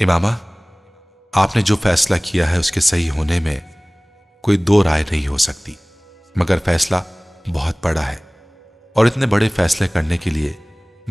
امامہ، آپ نے جو فیصلہ کیا ہے اس کے صحیح ہونے میں کوئی دو رائے نہیں ہو سکتی، مگر فیصلہ بہت بڑا ہے اور اتنے بڑے فیصلے کرنے کے لیے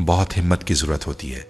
بہت ہمت کی ضرورت ہوتی ہے،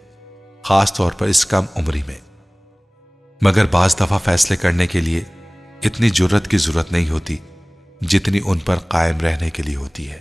خاص طور پر اس کم عمری میں۔ مگر بعض دفعہ فیصلے کرنے کے لیے اتنی جرت کی ضرورت نہیں ہوتی جتنی ان پر قائم رہنے کے لیے ہوتی ہے۔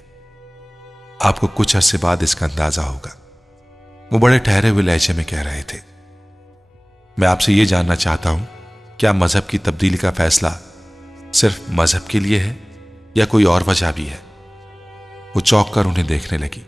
آپ کو کچھ عرصے بعد اس کا اندازہ ہوگا۔ وہ بڑے ٹھہرے ہوئے لہجے میں کہہ رہے تھے۔ میں آپ سے یہ جاننا چاہتا ہوں، کیا مذہب کی تبدیلی کا فیصلہ صرف مذہب کے لیے ہے یا کوئی اور وجہ بھی ہے؟ وہ چوک کر انہیں دیکھنے لگی۔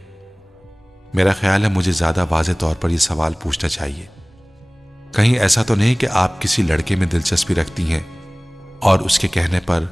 میرا خیال ہے مجھے زیادہ واضح طور پر یہ سوال پوچھنا چاہیے۔ کہیں ایسا تو نہیں کہ آپ کسی لڑکے میں دلچسپی رکھتی ہیں اور اس کے کہنے پر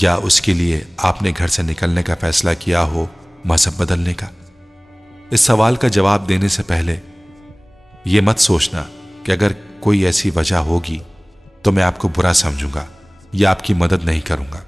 یا اس کے لیے آپ نے گھر سے نکلنے کا فیصلہ کیا ہو مذہب بدلنے کا؟ اس سوال کا جواب دینے سے پہلے یہ مت سوچنا کہ اگر کوئی ایسی وجہ ہوگی تو میں آپ کو برا سمجھوں گا یا آپ کی مدد نہیں کروں گا۔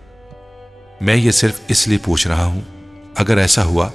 میں یہ صرف اس لیے پوچھ رہا ہوں، اگر ایسا ہوا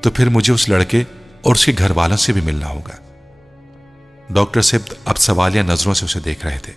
تو پھر مجھے اس لڑکے اور اس کے گھر والوں سے بھی ملنا ہوگا۔ ڈاکٹر سبت اب سوالیہ نظروں سے اسے دیکھ رہے تھے۔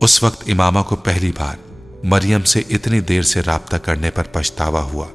اس وقت امامہ کو پہلی بار مریم سے اتنی دیر سے رابطہ کرنے پر پچھتاوا ہوا۔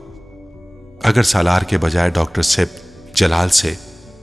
اگر سالار کے بجائے ڈاکٹر سب جلال سے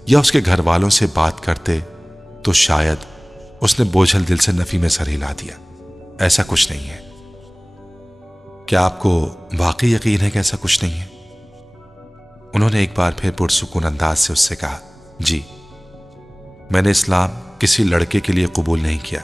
یا اس کے گھر والوں سے بات کرتے تو شاید اس نے بوجھل دل سے نفی میں سر ہلا دیا۔ ایسا کچھ نہیں ہے۔ کیا آپ کو واقعی یقین ہے کہ ایسا کچھ نہیں ہے؟ انہوں نے ایک بار پھر پرسکون انداز سے اس سے کہا جی میں نے اسلام کسی لڑکے کے لیے قبول نہیں کیا۔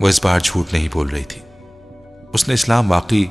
وہ اس بار جھوٹ نہیں بول رہی تھی۔ اس نے اسلام واقعی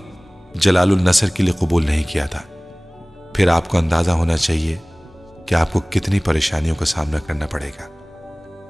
جلال النصر کے لیے قبول نہیں کیا تھا۔ پھر آپ کو اندازہ ہونا چاہیے کہ آپ کو کتنی پریشانیوں کا سامنا کرنا پڑے گا۔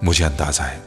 مجھے اندازہ ہے۔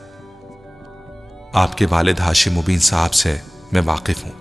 آپ کے والد ہاشم مبین صاحب سے میں واقف ہوں۔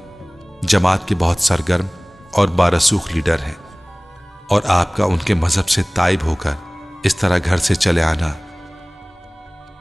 جماعت کے بہت سرگرم اور بارسوخ لیڈر ہیں۔ اور آپ کا ان کے مذہب سے تائب ہو کر اس طرح گھر سے چلے آنا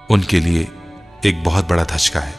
ان کے لیے ایک بہت بڑا دھچکا ہے۔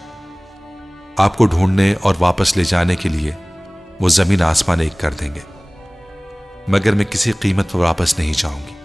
آپ کو ڈھونڈنے اور واپس لے جانے کے لیے وہ زمین آسمان ایک کر دیں گے۔ مگر میں کسی قیمت پر واپس نہیں جاؤں گی۔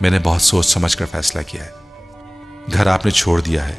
میں نے بہت سوچ سمجھ کر فیصلہ کیا ہے۔ گھر آپ نے چھوڑ دیا ہے۔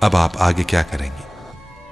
اب آپ آگے کیا کریں گے؟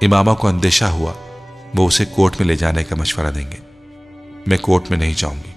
امامہ کو اندیشہ ہوا، وہ اسے کورٹ میں لے جانے کا مشورہ دیں گے۔ میں کورٹ میں نہیں جاؤں گی۔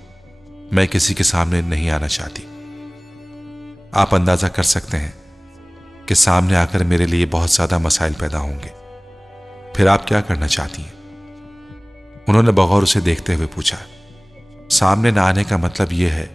میں کسی کے سامنے نہیں آنا چاہتی۔ آپ اندازہ کر سکتے ہیں کہ سامنے آ کر میرے لیے بہت زیادہ مسائل پیدا ہوں گے۔ پھر آپ کیا کرنا چاہتی ہیں؟ انہوں نے بغور اسے دیکھتے ہوئے پوچھا، سامنے نہ آنے کا مطلب یہ ہے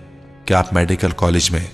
کہ آپ میڈیکل کالج میں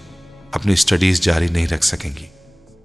اپنی اسٹڈیز جاری نہیں رکھ سکیں گی۔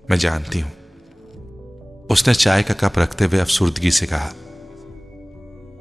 میں جانتی ہوں۔ اس نے چائے کا کپ رکھتے ہوئے افسردگی سے کہا،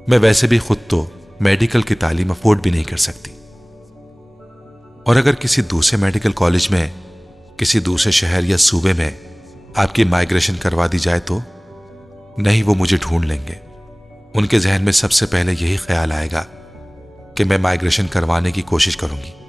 میں ویسے بھی خود تو میڈیکل کی تعلیم افورڈ بھی نہیں کر سکتی۔ اور اگر کسی دوسرے میڈیکل کالج میں، کسی دوسرے شہر یا صوبے میں آپ کی مائگریشن کروا دی جائے تو نہیں، وہ مجھے ڈھونڈ لیں گے۔ ان کے ذہن میں سب سے پہلے یہی خیال آئے گا کہ میں مائگریشن کروانے کی کوشش کروں گی۔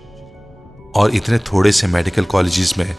اور اتنے تھوڑے سے میڈیکل کالجز میں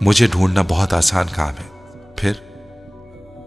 مجھے ڈھونڈنا بہت آسان کام ہے۔ پھر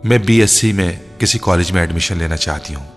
میں بی ایس سی میں کسی کالج میں ایڈمیشن لینا چاہتی ہوں،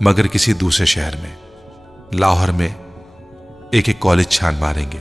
مگر کسی دوسرے شہر میں۔ لاہور میں ایک ایک کالج چھان ماریں گے۔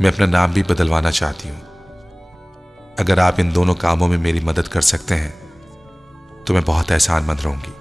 میں اپنا نام بھی بدلوانا چاہتی ہوں۔ اگر آپ ان دونوں کاموں میں میری مدد کر سکتے ہیں، تو میں بہت احسان مند رہوں گی۔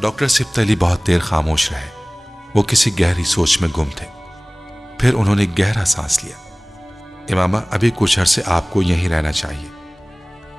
ڈاکٹر سفت علی بہت دیر خاموش رہے۔ وہ کسی گہری سوچ میں گم تھے۔ پھر انہوں نے گہرا سانس لیا۔ امامہ، ابھی کچھ عرصے آپ کو یہیں رہنا چاہیے۔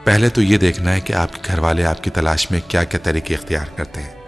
پہلے تو یہ دیکھنا ہے کہ آپ کے گھر والے آپ کی تلاش میں کیا کیا طریقے اختیار کرتے ہیں۔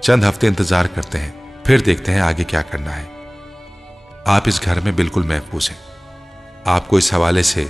چند ہفتے انتظار کرتے ہیں، پھر دیکھتے ہیں آگے کیا کرنا ہے۔ آپ اس گھر میں بالکل محفوظ ہیں۔ آپ کو اس حوالے سے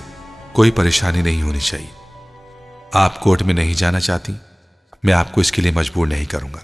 کوئی پریشانی نہیں ہونی چاہیے۔ آپ کورٹ میں نہیں جانا چاہتی۔ میں آپ کو اس کے لیے مجبور نہیں کروں گا۔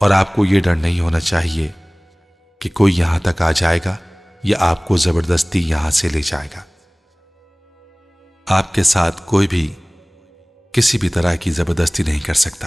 اور آپ کو یہ ڈر نہیں ہونا چاہیے کہ کوئی یہاں تک آ جائے گا یا آپ کو زبردستی یہاں سے لے جائے گا۔ آپ کے ساتھ کوئی بھی کسی بھی طرح کی زبردستی نہیں کر سکتا۔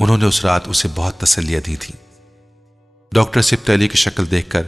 انہوں نے اس رات اسے بہت تسلیاں دی تھی ڈاکٹر سپت علی کی شکل دیکھ کر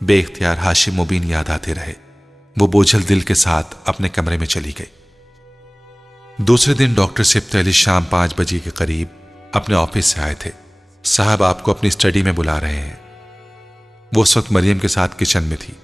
بے اختیار ہاشم مبین یاد آتے رہے۔ وہ بوجھل دل کے ساتھ اپنے کمرے میں چلی گئی۔ دوسرے دن ڈاکٹر سپت علی شام پانچ بجے کے قریب اپنے آفس سے آئے تھے۔ صاحب آپ کو اپنی اسٹڈی میں بلا رہے ہیں۔ وہ اس وقت مریم کے ساتھ کچن میں تھی،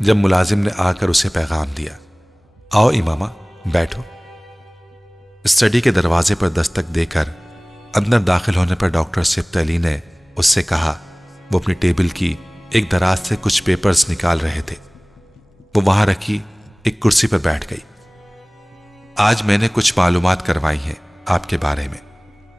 جب ملازم نے آ کر اسے پیغام دیا۔ آؤ امامہ، بیٹھو۔ اسٹڈی کے دروازے پر دستک دے کر اندر داخل ہونے پر ڈاکٹر سفت علی نے اس سے کہا، وہ اپنی ٹیبل کی ایک دراز سے کچھ پیپرز نکال رہے تھے۔ وہ وہاں رکھی، ایک کرسی پر بیٹھ گئی۔ آج میں نے کچھ معلومات کروائی ہیں آپ کے بارے میں۔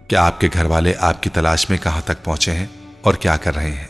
کہ آپ کے گھر والے آپ کی تلاش میں کہاں تک پہنچے ہیں اور کیا کر رہے ہیں؟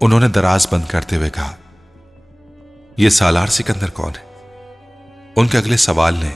انہوں نے دراز بند کرتے ہوئے کہا، یہ سالار سکندر کون ہے؟ ان کے اگلے سوال نے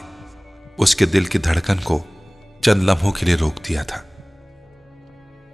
اس کے دل کی دھڑکن کو چند لمحوں کے لیے روک دیا تھا۔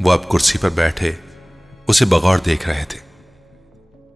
وہ اب کرسی پر بیٹھے اسے بغور دیکھ رہے تھے۔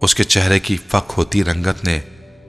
اس کے چہرے کی فق ہوتی رنگت نے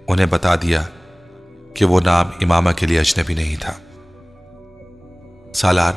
انہیں بتا دیا کہ وہ نام امامہ کے لیے اجنبی نہیں تھا۔ سالار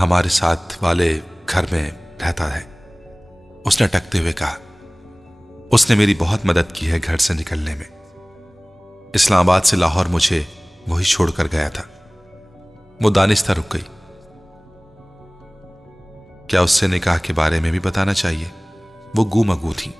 ہمارے ساتھ والے گھر میں رہتا ہے۔ اس نے ٹکتے ہوئے کہا، اس نے میری بہت مدد کی ہے گھر سے نکلنے میں۔ اسلام آباد سے لاہور مجھے وہی چھوڑ کر گیا تھا۔ وہ دانستہ رک گئی۔ کیا اس سے نکاح کے بارے میں بھی بتانا چاہیے؟ وہ گو مگو تھی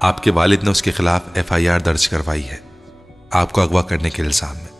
آپ کے والد نے اس کے خلاف ایف آئی آر درج کروائی ہے۔ آپ کو اغوا کرنے کے الزام میں۔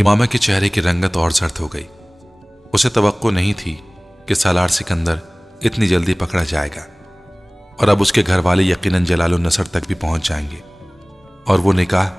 امامہ کے چہرے کی رنگت اور زرد ہو گئی۔ اسے توقع نہیں تھی کہ سالار سکندر اتنی جلدی پکڑا جائے گا اور اب اس کے گھر والے یقیناً جلال النصر تک بھی پہنچ جائیں گے اور وہ نکاح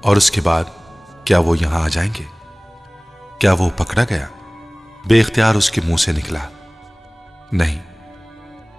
اور اس کے بعد کیا وہ یہاں آ جائیں گے؟ کیا وہ پکڑا گیا؟ بے اختیار اس کے منہ سے نکلا۔ نہیں،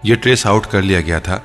یہ ٹریس آؤٹ کر لیا گیا تھا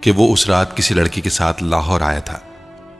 کہ وہ اس رات کسی لڑکی کے ساتھ لاہور آیا تھا،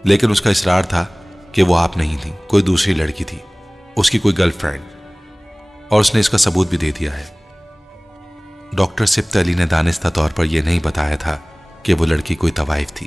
لیکن اس کا اصرار تھا کہ وہ آپ نہیں تھی کوئی دوسری لڑکی تھی، اس کی کوئی گرل فرینڈ۔ اور اس نے اس کا ثبوت بھی دے دیا ہے۔ ڈاکٹر سپت علی نے دانستہ طور پر یہ نہیں بتایا تھا کہ وہ لڑکی کوئی طوائف تھی۔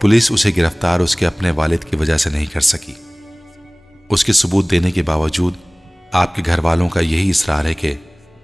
پولیس اسے گرفتار اس کے اپنے والد کی وجہ سے نہیں کر سکی۔ اس کے ثبوت دینے کے باوجود آپ کے گھر والوں کا یہی اصرار ہے کہ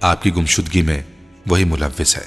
آپ کی گمشدگی میں وہی ملوث ہے۔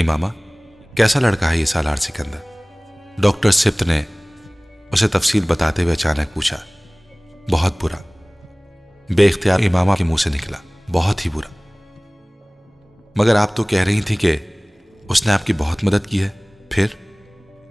امامہ، کیسا لڑکا ہے یہ سالار سکندر؟ ڈاکٹر سپت نے اسے تفصیل بتاتے ہوئے اچانک پوچھا، بہت برا۔ بے اختیار امامہ کے منہ سے نکلا۔ بہت ہی برا۔ مگر آپ تو کہہ رہی تھی کہ اس نے آپ کی بہت مدد کی ہے۔ پھر؟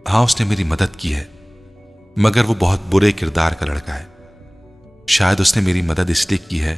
ہاں اس نے میری مدد کی ہے۔ مگر وہ بہت برے کردار کا لڑکا ہے۔ شاید اس نے میری مدد اس لیے کی ہے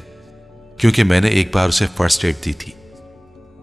کیونکہ میں نے ایک بار اسے فرسٹ ایڈ دی تھی۔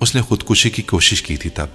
اس نے خودکشی کی کوشش کی تھی تب۔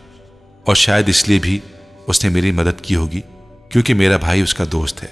اور شاید اس لیے بھی اس نے میری مدد کی ہوگی کیونکہ میرا بھائی اس کا دوست ہے۔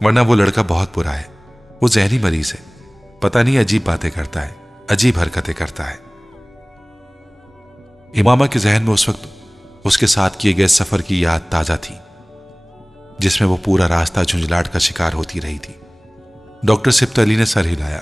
ورنہ وہ لڑکا بہت برا ہے۔ وہ ذہنی مریض ہے۔ پتہ نہیں عجیب باتیں کرتا ہے، عجیب حرکتیں کرتا ہے۔ امامہ کے ذہن میں اس وقت اس کے ساتھ کیے گئے سفر کی یاد تازہ تھی، جس میں وہ پورا راستہ جھنجلاٹ کا شکار ہوتی رہی تھی۔ ڈاکٹر سپت علی نے سر ہلایا۔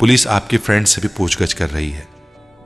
پولیس آپ کے فرینڈ سے بھی پوچھ گچھ کر رہی ہے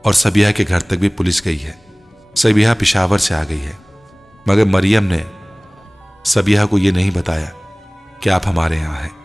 اور سبیہ کے گھر تک بھی پولیس گئی ہے۔ سبیہ پشاور سے آ گئی ہے۔ مگر مریم نے سبیہ کو یہ نہیں بتایا کہ آپ ہمارے یہاں ہیں۔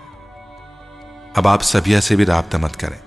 اب آپ سبیہ سے بھی رابطہ مت کریں۔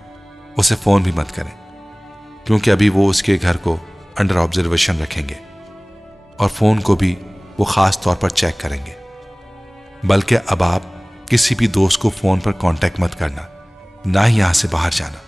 اسے فون بھی مت کریں۔ کیونکہ ابھی وہ اس کے گھر کو انڈر آبزرویشن رکھیں گے۔ اور فون کو بھی وہ خاص طور پر چیک کریں گے۔ بلکہ اب آپ کسی بھی دوست کو فون پر کانٹیکٹ مت کرنا، نہ ہی یہاں سے باہر جانا۔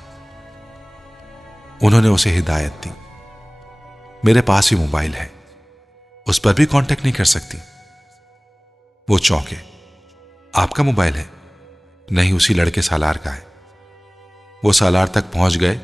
انہوں نے اسے ہدایت دی۔ میرے پاس ہی موبائل ہے۔ اس پر بھی کانٹیکٹ نہیں کر سکتی۔ وہ چونکے، آپ کا موبائل ہے۔ نہیں اسی لڑکے سالار کا ہے۔ وہ سالار تک پہنچ گئے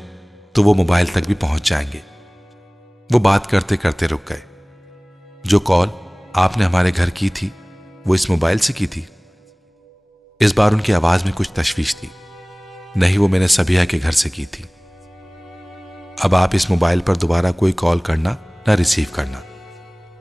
تو وہ موبائل تک بھی پہنچ جائیں گے۔ وہ بات کرتے کرتے رک گئے۔ جو کال آپ نے ہمارے گھر کی تھی، وہ اس موبائل سے کی تھی۔ اس بار ان کی آواز میں کچھ تشویش تھی۔ نہیں وہ میں نے سبھیا کے گھر سے کی تھی۔ اب آپ اس موبائل پر دوبارہ کوئی کال کرنا نہ ریسیو کرنا۔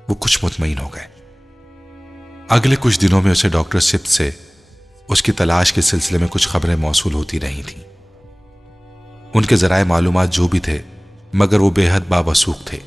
وہ کچھ مطمئن ہو گئے۔ اگلے کچھ دنوں میں اسے ڈاکٹر سپت سے اس کی تلاش کے سلسلے میں کچھ خبریں موصول ہوتی رہی تھیں۔ ان کے ذرائع معلومات جو بھی تھے، مگر وہ بے حد باوسوخ تھے۔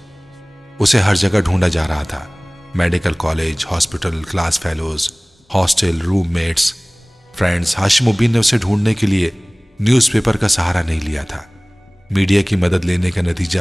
اسے ہر جگہ ڈھونڈا جا رہا تھا۔ Medical college, hospital, class fellows, hostel, roommates, friends. Hashimuddin نے اسے ڈھونڈنے کے لیے نیوز پیپر کا سہارا نہیں لیا تھا۔ میڈیا کی مدد لینے کا نتیجہ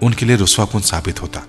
ان کے لیے رسوا کن ثابت ہوتا۔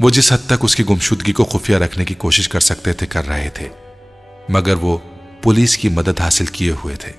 وہ جس حد تک اس کی گمشدگی کو خفیہ رکھنے کی کوشش کر سکتے تھے، کر رہے تھے۔ مگر وہ پولیس کی مدد حاصل کیے ہوئے تھے۔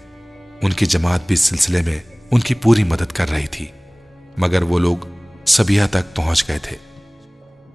ان کی جماعت بھی اس سلسلے میں ان کی پوری مدد کر رہی تھی، مگر وہ لوگ سبیہ تک پہنچ گئے تھے۔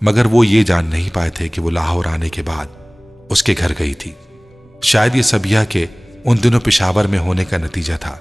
مگر وہ یہ جان نہیں پائے تھے کہ وہ لاہور آنے کے بعد اس کے گھر گئی تھی۔ شاید یہ سبیہ کے ان دنوں پشاور میں ہونے کا نتیجہ تھا۔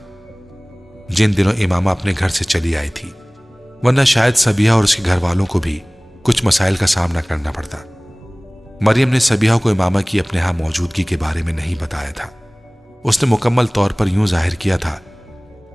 جن دنوں امامہ اپنے گھر سے چلی آئی تھی، ورنہ شاید سبیہ اور اس کے گھر والوں کو بھی کچھ مسائل کا سامنا کرنا پڑتا۔ مریم نے سبیہ کو امامہ کی اپنے ہاں موجودگی کے بارے میں نہیں بتایا تھا۔ اس نے مکمل طور پر یوں ظاہر کیا تھا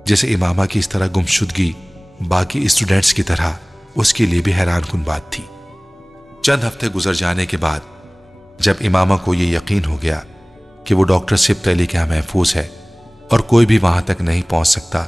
جیسے امامہ کی اس طرح گمشدگی باقی اسٹوڈنٹس کی طرح اس کے لیے بھی حیران کن بات تھی۔ چند ہفتے گزر جانے کے بعد جب امامہ کو یہ یقین ہو گیا کہ وہ ڈاکٹر سبت علی کے یہاں محفوظ ہے اور کوئی بھی وہاں تک نہیں پہنچ سکتا،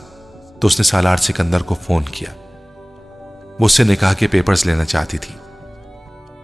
تو اس نے سالار سکندر کو فون کیا۔ وہ اس سے نکاح کے پیپرز لینا چاہتی تھی۔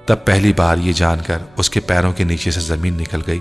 تب پہلی بار یہ جان کر اس کے پیروں کے نیچے سے زمین نکل گئی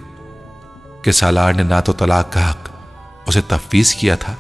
کہ سالار نے نہ تو طلاق کا حق اسے تفویض کیا تھا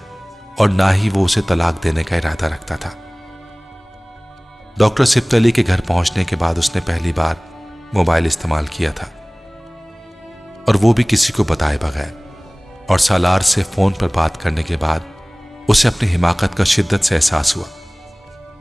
اور نہ ہی وہ اسے طلاق دینے کا ارادہ رکھتا تھا۔ ڈاکٹر سبت علی کے گھر پہنچنے کے بعد اس نے پہلی بار موبائل استعمال کیا تھا اور وہ بھی کسی کو بتائے بغیر۔ اور سالار سے فون پر بات کرنے کے بعد اسے اپنی حماقت کا شدت سے احساس ہوا۔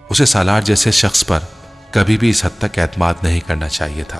اسے سالار جیسے شخص پر کبھی بھی اس حد تک اعتماد نہیں کرنا چاہیے تھا۔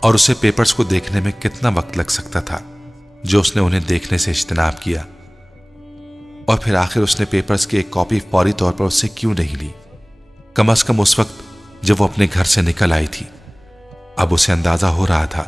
اور اسے پیپرز کو دیکھنے میں کتنا وقت لگ سکتا تھا، جو اس نے انہیں دیکھنے سے اجتناب کیا۔ اور پھر آخر اس نے پیپرز کی ایک کاپی فوری طور پر اس سے کیوں نہیں لی؟ کم از کم اس وقت جب وہ اپنے گھر سے نکل آئی تھی۔ اب اسے اندازہ ہو رہا تھا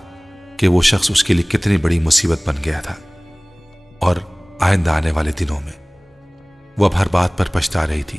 کہ وہ شخص اس کے لیے کتنی بڑی مصیبت بن گیا تھا۔ اور آئندہ آنے والے دنوں میں وہ اب ہر بات پر پچھتا رہی تھی۔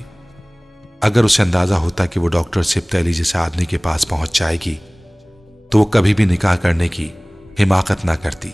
اگر اسے اندازہ ہوتا کہ وہ ڈاکٹر سبت علی جیسے آدمی کے پاس پہنچ جائے گی، تو وہ کبھی بھی نکاح کرنے کی حماقت نہ کرتی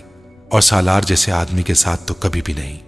اور سالار جیسے آدمی کے ساتھ تو کبھی بھی نہیں۔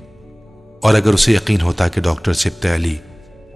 اور اگر اسے یقین ہوتا کہ ڈاکٹر سبت علی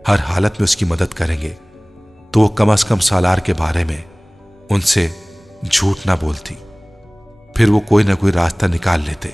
ہر حالت میں اس کی مدد کریں گے، تو وہ کم از کم سالار کے بارے میں ان سے جھوٹ نہ بولتی۔ پھر وہ کوئی نہ کوئی راستہ نکال لیتے۔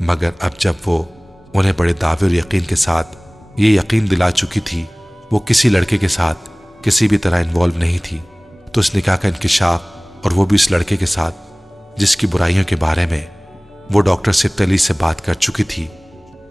مگر اب جب وہ انہیں بڑے دعوے اور یقین کے ساتھ یہ یقین دلا چکی تھی وہ کسی لڑکے کے ساتھ کسی بھی طرح انوالو نہیں تھی۔ تو اس نکاح کا انکشاف اور وہ بھی اس لڑکے کے ساتھ، جس کی برائیوں کے بارے میں وہ ڈاکٹر سبت علی سے بات کر چکی تھی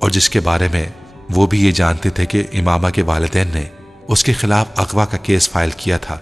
اور جس کے بارے میں وہ بھی یہ جانتے تھے کہ امامہ کے والدین نے اس کے خلاف اغوا کا کیس فائل کیا تھا۔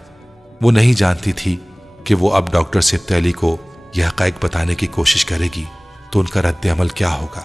وہ نہیں جانتی تھی کہ وہ اب ڈاکٹر سبت علی کو یہ حقائق بتانے کی کوشش کرے گی تو ان کا رد عمل کیا ہوگا۔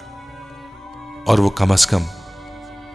اور وہ کم از کم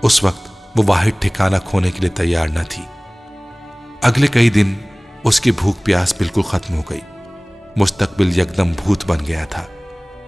اس وقت وہ واحد ٹھکانہ کھونے کے لیے تیار نہ تھی۔ اگلے کئی دن اس کی بھوک پیاس بالکل ختم ہو گئی۔ مستقبل یکدم بھوت بن گیا تھا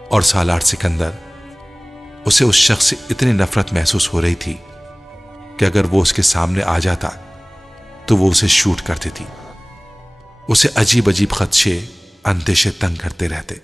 اور سالار سکندر اسے اس شخص سے اتنی نفرت محسوس ہو رہی تھی کہ اگر وہ اس کے سامنے آ جاتا تو وہ اسے شوٹ کرتی تھی۔ اسے عجیب عجیب خدشے، اندیشے تنگ کرتے رہتے۔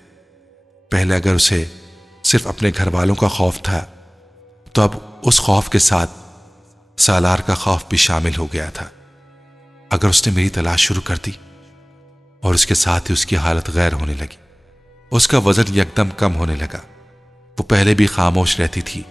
پہلے اگر اسے صرف اپنے گھر والوں کا خوف تھا، تو اب اس خوف کے ساتھ سالار کا خوف بھی شامل ہو گیا تھا۔ اگر اس نے میری تلاش شروع کر دی اور اس کے ساتھ ہی اس کی حالت غیر ہونے لگی، اس کا وزن یکدم کم ہونے لگا۔ وہ پہلے بھی خاموش رہتی تھی،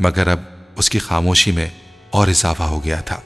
مگر اب اس کی خاموشی میں اور اضافہ ہو گیا تھا۔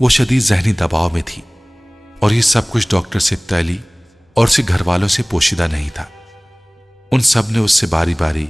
وہ شدید ذہنی دباؤ میں تھی اور یہ سب کچھ ڈاکٹر سبت علی اور اس کے گھر والوں سے پوشیدہ نہیں تھا۔ ان سب نے اس سے باری باری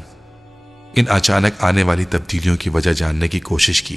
ان اچانک آنے والی تبدیلیوں کی وجہ جاننے کی کوشش کی۔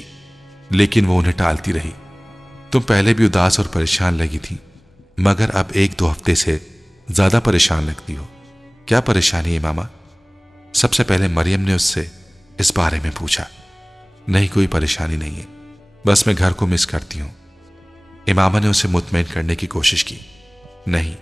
لیکن وہ انہیں ٹالتی رہی۔ تم پہلے بھی اداس اور پریشان لگی تھی مگر اب ایک دو ہفتے سے زیادہ پریشان لگتی ہو۔ کیا پریشانی ہے ماما؟ سب سے پہلے مریم نے اس سے اس بارے میں پوچھا۔ نہیں، کوئی پریشانی نہیں ہے۔ بس میں گھر کو مس کرتی ہوں۔ امامہ نے اسے مطمئن کرنے کی کوشش کی۔ نہیں،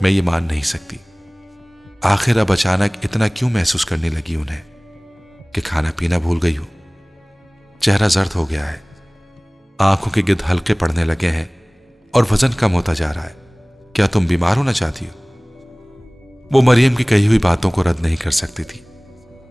میں یہ مان نہیں سکتی۔ آخر اب اچانک اتنا کیوں محسوس کرنے لگی انہیں کہ کھانا پینا بھول گئی ہو؟ چہرہ زرد ہو گیا ہے۔ آنکھوں کے گد ہلکے پڑنے لگے ہیں اور وزن کم ہوتا جا رہا ہے۔ کیا تم بیمار ہونا چاہتی ہو؟ وہ مریم کی کہی ہوئی باتوں کو رد نہیں کر سکتی تھی۔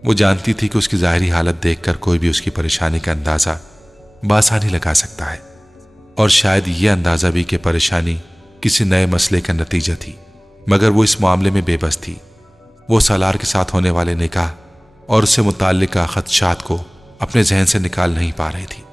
وہ جانتی تھی کہ اس کی ظاہری حالت دیکھ کر کوئی بھی اس کی پریشانی کا اندازہ بآسانی لگا سکتا ہے۔ اور شاید یہ اندازہ بھی کہ پریشانی کسی نئے مسئلے کا نتیجہ تھی، مگر وہ اس معاملے میں بے بس تھی۔ وہ سالار کے ساتھ ہونے والے نکاح اور اس سے متعلقہ خدشات کو اپنے ذہن سے نکال نہیں پا رہی تھی۔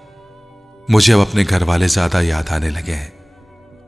مجھے اب اپنے گھر والے زیادہ یاد آنے لگے ہیں۔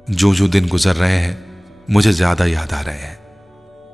جو جو دن گزر رہے ہیں، مجھے زیادہ یاد آ رہے ہیں۔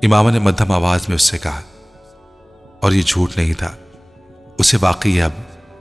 امامہ نے مدھم آواز میں اس سے کہا، اور یہ جھوٹ نہیں تھا۔ اسے واقعی اب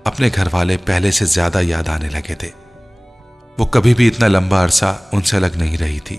اپنے گھر والے پہلے سے زیادہ یاد آنے لگے تھے۔ وہ کبھی بھی اتنا لمبا عرصہ ان سے الگ نہیں رہی تھی۔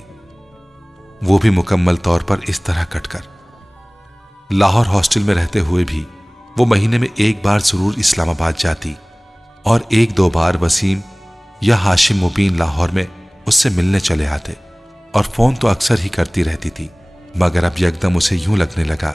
وہ بھی مکمل طور پر اس طرح کٹ کر۔ لاہور ہاسٹل میں رہتے ہوئے بھی وہ مہینے میں ایک بار ضرور اسلام آباد جاتی اور ایک دو بار وسیم یا ہاشم مبین لاہور میں اس سے ملنے چلے آتے اور فون تو اکثر ہی کرتی رہتی تھی، مگر اب یکدم اسے یوں لگنے لگا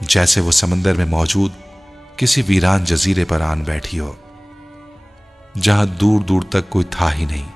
جیسے وہ سمندر میں موجود کسی ویران جزیرے پر آن بیٹھی ہو، جہاں دور دور تک کوئی تھا ہی نہیں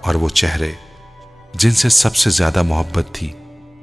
اور وہ چہرے جن سے سب سے زیادہ محبت تھی،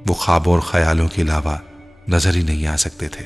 وہ خوابوں اور خیالوں کے علاوہ نظر ہی نہیں آ سکتے تھے۔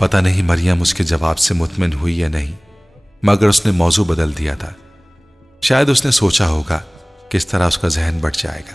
پتہ نہیں مریم اس کے جواب سے مطمئن ہوئی یا نہیں، مگر اس نے موضوع بدل دیا تھا۔ شاید اس نے سوچا ہوگا کس طرح اس کا ذہن بڑھ جائے گا۔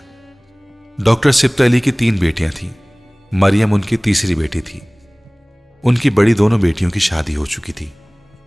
ڈاکٹر سبت علی کی تین بیٹیاں تھیں۔ مریم ان کی تیسری بیٹی تھی۔ ان کی بڑی دونوں بیٹیوں کی شادی ہو چکی تھی،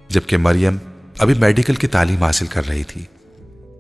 جبکہ مریم ابھی میڈیکل کی تعلیم حاصل کر رہی تھی۔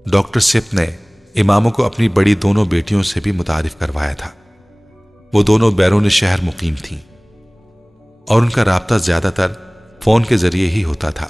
ڈاکٹر سپ نے اماموں کو اپنی بڑی دونوں بیٹیوں سے بھی متعارف کروایا تھا۔ وہ دونوں بیرون شہر مقیم تھیں۔ اور ان کا رابطہ زیادہ تر فون کے ذریعے ہی ہوتا تھا۔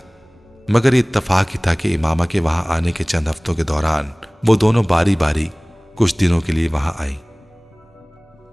مگر یہ اتفاق ہی تھا کہ امامہ کے وہاں آنے کے چند ہفتوں کے دوران وہ دونوں باری باری کچھ دنوں کے لیے وہاں آئیں۔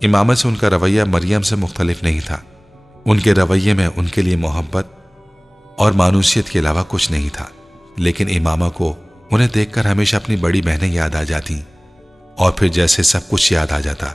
امامہ سے ان کا رویہ مریم سے مختلف نہیں تھا۔ ان کے رویے میں ان کے لیے محبت اور مانوسیت کے علاوہ کچھ نہیں تھا۔ لیکن امامہ کو انہیں دیکھ کر ہمیشہ اپنی بڑی بہنیں یاد آ جاتی اور پھر جیسے سب کچھ یاد آ جاتا،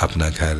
اپنا گھر،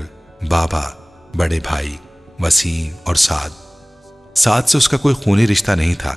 بابا، بڑے بھائی۔ وسیم اور سعد۔ سعد سے اس کا کوئی خونی رشتہ نہیں تھا۔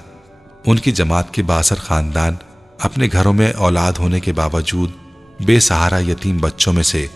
ان کی جماعت کے باثر خاندان اپنے گھروں میں اولاد ہونے کے باوجود بے سہارا یتیم بچوں میں سے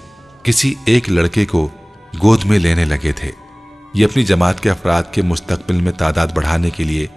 کسی ایک لڑکے کو گود میں لینے لگے تھے۔ یہ اپنی جماعت کے افراد کے مستقبل میں تعداد بڑھانے کے لیے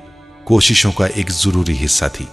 کوششوں کا ایک ضروری حصہ تھی۔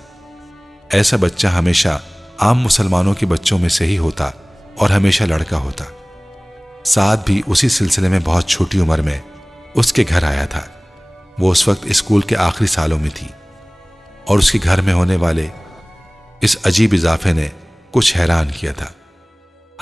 ایسا بچہ ہمیشہ عام مسلمانوں کے بچوں میں سے ہی ہوتا اور ہمیشہ لڑکا ہوتا۔ سعد بھی اسی سلسلے میں بہت چھوٹی عمر میں اس کے گھر آیا تھا۔ وہ اس وقت اسکول کے آخری سالوں میں تھی۔ اور اس کے گھر میں ہونے والے اس عجیب اضافے نے کچھ حیران کیا تھا۔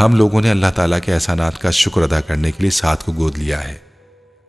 ہم لوگوں نے اللہ تعالیٰ کے احسانات کا شکر ادا کرنے کے لیے ساتھ کو گود لیا ہے،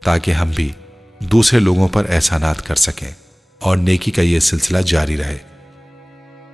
تاکہ ہم بھی دوسرے لوگوں پر احسانات کر سکیں اور نیکی کا یہ سلسلہ جاری رہے۔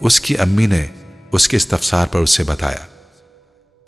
اس کی امی نے اس کے استفسار پر اسے بتایا،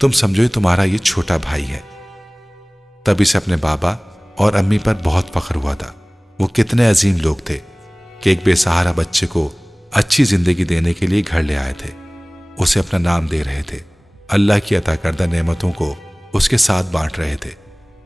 تم سمجھو تمہارا یہ چھوٹا بھائی ہے۔ تب اسے اپنے بابا اور امی پر بہت فخر ہوا تھا۔ وہ کتنے عظیم لوگ تھے کہ ایک بے سہارا بچے کو اچھی زندگی دینے کے لیے گھر لے آئے تھے۔ اسے اپنا نام دے رہے تھے۔ اللہ کی عطا کردہ نعمتوں کو اس کے ساتھ بانٹ رہے تھے۔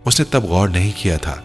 اس نے تب غور نہیں کیا تھا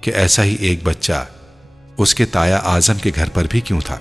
کہ ایسا ہی ایک بچہ اس کے تایا آزم کے گھر پر بھی کیوں تھا۔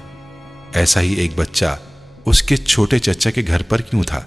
ایسا ہی ایک بچہ اس کے چھوٹے چچا کے گھر پر کیوں تھا۔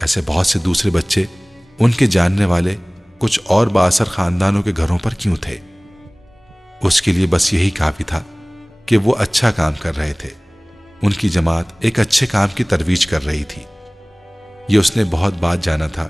ایسے بہت سے دوسرے بچے ان کے جاننے والے کچھ اور باثر خاندانوں کے گھروں پر کیوں تھے؟ اس کے لیے بس یہی کافی تھا کہ وہ اچھا کام کر رہے تھے۔ ان کی جماعت ایک اچھے کام کی ترویج کر رہی تھی۔ یہ اس نے بہت بات جانا تھا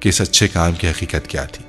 کہ اس اچھے کام کی حقیقت کیا تھی۔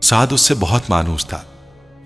سعد اس سے بہت مانوس تھا۔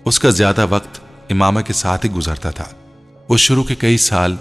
اس کا زیادہ وقت امامہ کے ساتھ ہی گزرتا تھا۔ وہ شروع کے کئی سال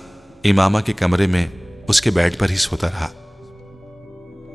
امامہ کے کمرے میں اس کے بیڈ پر ہی سوتا رہا۔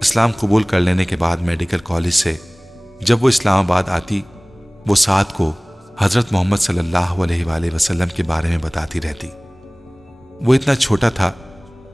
اسلام قبول کر لینے کے بعد میڈیکل کالج سے جب وہ اسلام آباد آتی، وہ سعد کو حضرت محمد صلی اللہ علیہ وآلہ وسلم کے بارے میں بتاتی رہتی۔ وہ اتنا چھوٹا تھا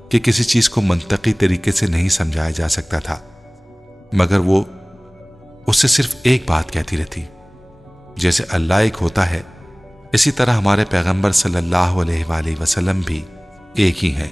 کہ کسی چیز کو منطقی طریقے سے نہیں سمجھایا جا سکتا تھا، مگر وہ اس سے صرف ایک بات کہتی رہتی، جیسے اللہ ایک ہوتا ہے، اسی طرح ہمارے پیغمبر صلی اللہ علیہ وآلہ وسلم بھی ایک ہی ہیں،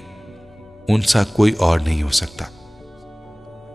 ان سا کوئی اور نہیں ہو سکتا۔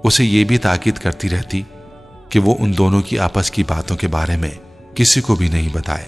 اسے یہ بھی تاکید کرتی رہتی کہ وہ ان دونوں کی آپس کی باتوں کے بارے میں کسی کو بھی نہیں بتائے۔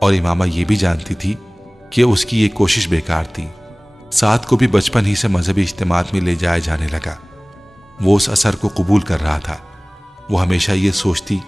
اور امامہ یہ بھی جانتی تھی کہ اس کی یہ کوشش بیکار تھی۔ ساتھ کو بھی بچپن ہی سے مذہبی اجتماعات میں لے جایا جانے لگا۔ وہ اس اثر کو قبول کر رہا تھا۔ وہ ہمیشہ یہ سوچتی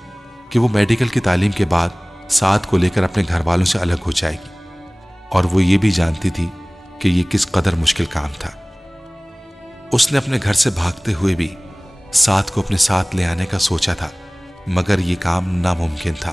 کہ وہ میڈیکل کی تعلیم کے بعد ساتھ کو لے کر اپنے گھر والوں سے الگ ہو جائے گی۔ اور وہ یہ بھی جانتی تھی کہ یہ کس قدر مشکل کام تھا۔ اس نے اپنے گھر سے بھاگتے ہوئے بھی ساتھ کو اپنے ساتھ لے آنے کا سوچا تھا، مگر یہ کام ناممکن تھا۔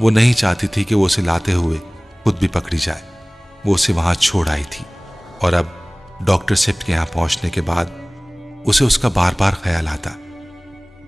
وہ نہیں چاہتی تھی کہ وہ اسے لاتے ہوئے خود بھی پکڑی جائے۔ وہ اسے وہاں چھوڑ آئی تھی۔ اور اب ڈاکٹر سفٹ کے یہاں پہنچنے کے بعد اسے اس کا بار بار خیال آتا۔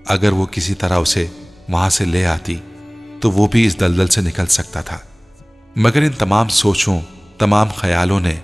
اگر وہ کسی طرح اسے وہاں سے لے آتی تو وہ بھی اس دلدل سے نکل سکتا تھا۔ مگر ان تمام سوچوں، تمام خیالوں نے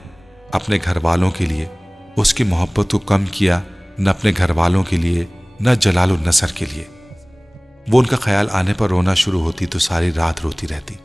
اپنے گھر والوں کے لیے اس کی محبت کو کم کیا۔ نہ اپنے گھر والوں کے لیے، نہ جلال النصر کے لیے۔ وہ ان کا خیال آنے پر رونا شروع ہوتی تو ساری رات روتی رہتی۔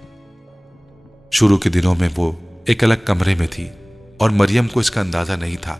شروع کے دنوں میں وہ ایک الگ کمرے میں تھی اور مریم کو اس کا اندازہ نہیں تھا،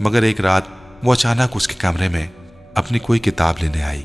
مگر ایک رات وہ اچانک اس کے کمرے میں اپنی کوئی کتاب لینے آئی۔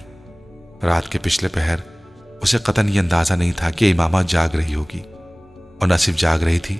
رات کے پچھلے پہر اسے قطن یہ اندازہ نہیں تھا کہ امامہ جاگ رہی ہوگی اور نہ صرف جاگ رہی تھی،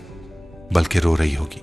بلکہ رو رہی ہوگی۔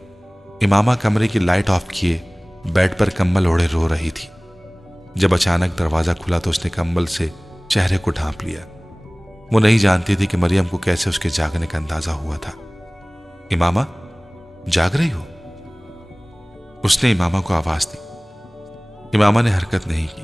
امامہ کمرے کی لائٹ آف کیے بیڈ پر کمبل اوڑے رو رہی تھی۔ جب اچانک دروازہ کھلا تو اس نے کمبل سے چہرے کو ڈھانپ لیا۔ وہ نہیں جانتی تھی کہ مریم کو کیسے اس کے جاگنے کا اندازہ ہوا تھا۔ امامہ، جاگ رہی ہو؟ اس نے امامہ کو آواز دی۔ امامہ نے حرکت نہیں کی۔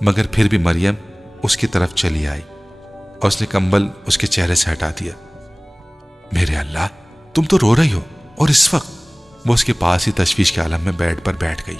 مگر پھر بھی مریم اس کی طرف چلی آئی اور اس نے کمبل اس کے چہرے سے ہٹا دیا۔ میرے اللہ، تم تو رو رہی ہو اور اس وقت وہ اس کے پاس ہی تشویش کے عالم میں بیڈ پر بیٹھ گئی۔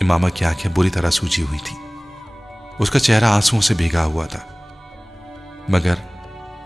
امامہ کی آنکھیں بری طرح سوجی ہوئی تھی اس کا چہرہ آنسو سے بھیگا ہوا تھا، مگر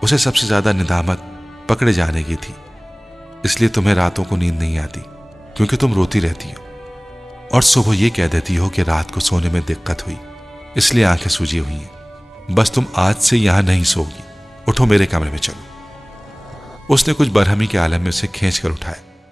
اسے سب سے زیادہ ندامت پکڑے جانے کی تھی۔ اس لیے تمہیں راتوں کو نیند نہیں آتی، کیونکہ تم روتی رہتی ہو۔ اور صبح یہ کہہ دیتی ہو کہ رات کو سونے میں دقت ہوئی، اس لیے آنکھیں سوجی ہوئی ہیں۔ بس تم آج سے یہاں نہیں سو گی اٹھو میرے کمرے میں چلو۔ اس نے کچھ برہمی کے عالم میں اسے کھینچ کر اٹھایا۔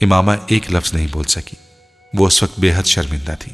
امامہ ایک لفظ نہیں بول سکی۔ وہ اس وقت بے حد شرمندہ تھی۔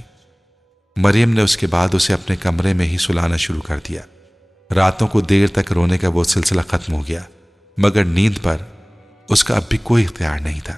مریم نے اس کے بعد اسے اپنے کمرے میں ہی سلانا شروع کر دیا۔ راتوں کو دیر تک رونے کا وہ سلسلہ ختم ہو گیا۔ مگر نیند پر اس کا اب بھی کوئی اختیار نہیں تھا۔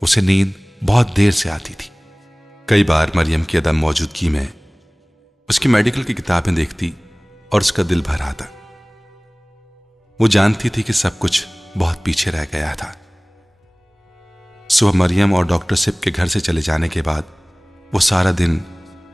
اسے نیند بہت دیر سے آتی تھی۔ کئی بار مریم کی عدم موجودگی میں اس کی میڈیکل کی کتابیں دیکھتی اور اس کا دل بھر آتا۔ وہ جانتی تھی کہ سب کچھ بہت پیچھے رہ گیا تھا۔ صبح مریم اور ڈاکٹر سپ کے گھر سے چلے جانے کے بعد وہ سارا دن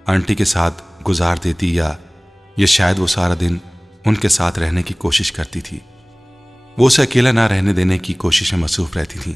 آنٹی کے ساتھ گزار دیتی یا یہ شاید وہ سارا دن ان کے ساتھ رہنے کی کوشش کرتی تھی۔ وہ اسے اکیلا نہ رہنے دینے کی کوششیں مصروف رہتی تھیں،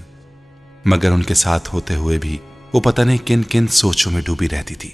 مگر ان کے ساتھ ہوتے ہوئے بھی وہ پتہ نہیں کن کن سوچوں میں ڈوبی رہتی تھی۔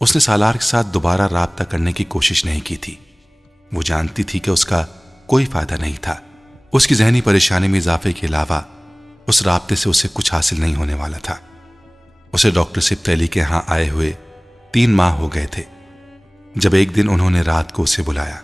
اس نے سالار کے ساتھ دوبارہ رابطہ کرنے کی کوشش نہیں کی تھی۔ وہ جانتی تھی کہ اس کا کوئی فائدہ نہیں تھا۔ اس کی ذہنی پریشانی میں اضافے کے علاوہ اس رابطے سے اسے کچھ حاصل نہیں ہونے والا تھا۔ اسے ڈاکٹر سپ تیلی کے ہاں آئے ہوئے تین ماہ ہو گئے تھے۔ جب ایک دن انہوں نے رات کو اسے بلایا۔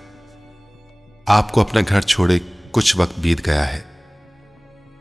آپ کو اپنا گھر چھوڑے کچھ وقت بیت گیا ہے۔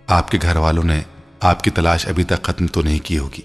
آپ کے گھر والوں نے آپ کی تلاش ابھی تک ختم تو نہیں کی ہوگی،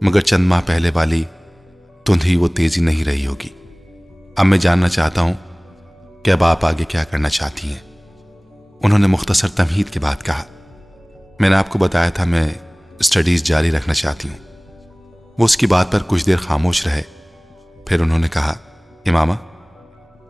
مگر چند ماہ پہلے والی تند ہی وہ تیزی نہیں رہی ہوگی۔ اب میں جاننا چاہتا ہوں کہ اب آپ آگے کیا کرنا چاہتی ہیں۔ انہوں نے مختصر تمہید کے بعد کہا۔ میں نے آپ کو بتایا تھا میں اسٹڈیز جاری رکھنا چاہتی ہوں۔ وہ اس کی بات پر کچھ دیر خاموش رہے۔ پھر انہوں نے کہا، امامہ،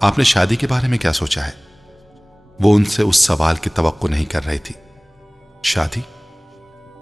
آپ نے شادی کے بارے میں کیا سوچا ہے؟ وہ ان سے اس سوال کی توقع نہیں کر رہی تھی۔ شادی؟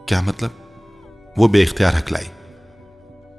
کیا مطلب؟ وہ بے اختیار ہکلائی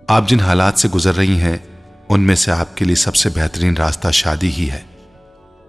آپ جن حالات سے گزر رہی ہیں، ان میں سے آپ کے لیے سب سے بہترین راستہ شادی ہی ہے۔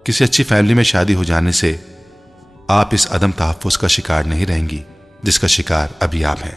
کسی اچھی فیملی میں شادی ہو جانے سے آپ اس عدم تحفظ کا شکار نہیں رہیں گی، جس کا شکار ابھی آپ ہیں۔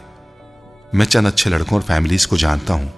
میں چند اچھے لڑکوں اور فیملیز کو جانتا ہوں۔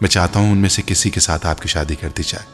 میں چاہتا ہوں ان میں سے کسی کے ساتھ آپ کی شادی کر دی جائے۔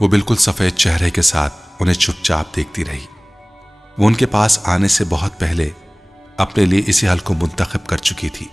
وہ بالکل سفید چہرے کے ساتھ انہیں چپ چاپ دیکھتی رہی۔ وہ ان کے پاس آنے سے بہت پہلے اپنے لیے اسی حل کو منتخب کر چکی تھی۔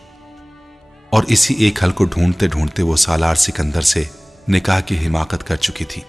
اور اسی ایک حل کو ڈھونڈتے ڈھونڈتے وہ سالار سکندر سے نکاح کی حماقت کر چکی تھی۔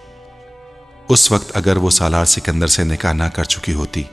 اس وقت اگر وہ سالار سکندر سے نکاح نہ کر چکی ہوتی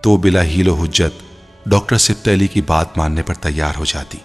تو بلا ہیل و حجت ڈاکٹر سپت علی کی بات ماننے پر تیار ہو جاتی۔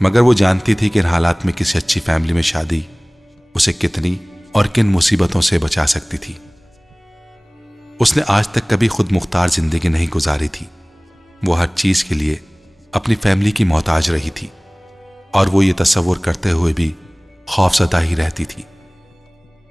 مگر وہ جانتی تھی کہ ان حالات میں کسی اچھی فیملی میں شادی اسے کتنی اور کن مصیبتوں سے بچا سکتی تھی۔ اس نے آج تک کبھی خود مختار زندگی نہیں گزاری تھی۔ وہ ہر چیز کے لیے اپنی فیملی کی محتاج رہی تھی اور وہ یہ تصور کرتے ہوئے بھی خوف زدہ ہی رہتی تھی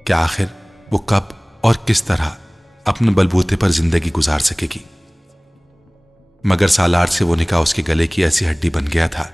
کہ آخر وہ کب اور کس طرح اپنے بلبوتے پر زندگی گزار سکے گی۔ مگر سالار سے وہ نکاح اس کے گلے کی ایسی ہڈی بن گیا تھا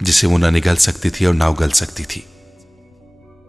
جسے وہ نہ نگل سکتی تھی اور نہ اگل سکتی تھی۔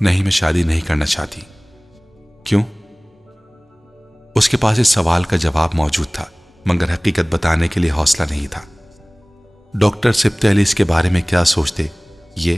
نہیں میں شادی نہیں کرنا چاہتی۔ کیوں؟ اس کے پاس اس سوال کا جواب موجود تھا، مگر حقیقت بتانے کے لیے حوصلہ نہیں تھا۔ ڈاکٹر سپت علی اس کے بارے میں کیا سوچتے؟ یہ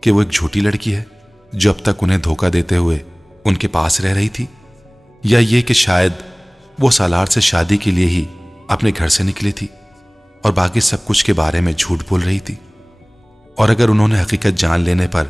کہ وہ ایک جھوٹی لڑکی ہے جو اب تک انہیں دھوکہ دیتے ہوئے ان کے پاس رہ رہی تھی۔ یا یہ کہ شاید وہ سالار سے شادی کے لیے ہی اپنے گھر سے نکلی تھی اور باقی سب کچھ کے بارے میں جھوٹ بول رہی تھی۔ اور اگر انہوں نے حقیقت جان لینے پر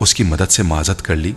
اس کی مدد سے معذت کر لی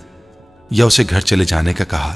یا اسے گھر چلے جانے کا کہا،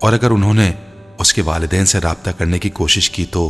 اور اگر انہوں نے اس کے والدین سے رابطہ کرنے کی کوشش کی تو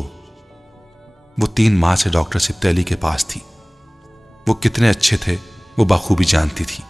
وہ تین ماہ سے ڈاکٹر سبت علی کے پاس تھی۔ وہ کتنے اچھے تھے، وہ بخوبی جانتی تھی،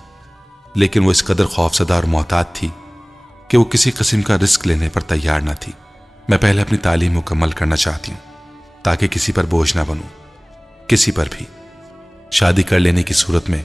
لیکن وہ اس قدر خوفزدہ اور محتاط تھی کہ وہ کسی قسم کا رسک لینے پر تیار نہ تھی۔ میں پہلے اپنی تعلیم مکمل کرنا چاہتی ہوں تاکہ کسی پر بوجھ نہ بنوں۔ کسی پر بھی۔ شادی کر لینے کی صورت میں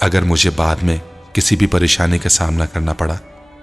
اگر مجھے بعد میں کسی بھی پریشانی کا سامنا کرنا پڑا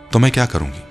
تو میں کیا کروں گی؟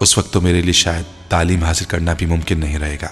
اس وقت تو میرے لیے شاید تعلیم حاصل کرنا بھی ممکن نہیں رہے گا۔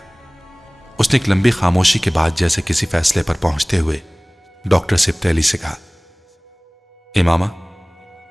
اس نے ایک لمبی خاموشی کے بعد جیسے کسی فیصلے پر پہنچتے ہوئے ڈاکٹر سبت علی سے کہا، امامہ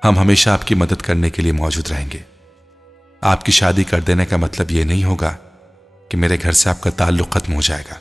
ہم ہمیشہ آپ کی مدد کرنے کے لیے موجود رہیں گے۔ آپ کی شادی کر دینے کا مطلب یہ نہیں ہوگا کہ میرے گھر سے آپ کا تعلق ختم ہو جائے گا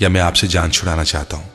یا میں آپ سے جان چھڑانا چاہتا ہوں۔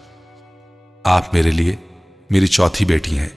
آپ میرے لیے میری چوتھی بیٹی ہیں۔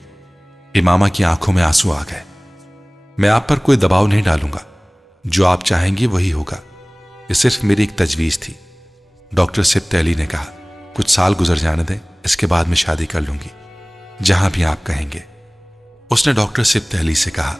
امامہ کی آنکھوں میں آنسو آ گئے۔ میں آپ پر کوئی دباؤ نہیں ڈالوں گا۔ جو آپ چاہیں گے وہی ہوگا۔ یہ صرف میری ایک تجویز تھی۔ ڈاکٹر سب علی نے کہا، کچھ سال گزر جانے دیں، اس کے بعد میں شادی کر لوں گی۔ جہاں بھی آپ کہیں گے۔ اس نے ڈاکٹر سب علی سے کہا،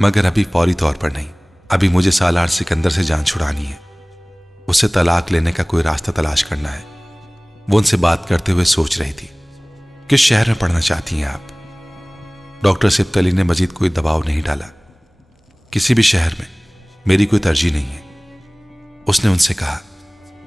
مگر ابھی فوری طور پر نہیں۔ ابھی مجھے سالار سکندر سے جان چھڑانی ہے۔ اسے طلاق لینے کا کوئی راستہ تلاش کرنا ہے۔ وہ ان سے بات کرتے ہوئے سوچ رہی تھی، کس شہر میں پڑھنا چاہتی ہیں آپ؟ ڈاکٹر سبت علی نے مزید کوئی دباؤ نہیں ڈالا۔ کسی بھی شہر میں میری کوئی ترجیح نہیں ہے۔ اس نے ان سے کہا،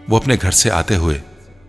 وہ اپنے گھر سے آتے ہوئے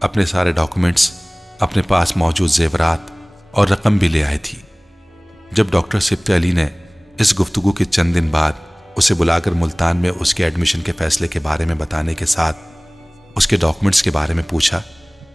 اپنے سارے ڈاکومنٹس، اپنے پاس موجود زیورات اور رقم بھی لے آئی تھی۔ جب ڈاکٹر سبت علی نے اس گفتگو کے چند دن بعد اسے بلا کر ملتان میں اس کے ایڈمیشن کے فیصلے کے بارے میں بتانے کے ساتھ اس کے ڈاکومنٹس کے بارے میں پوچھا،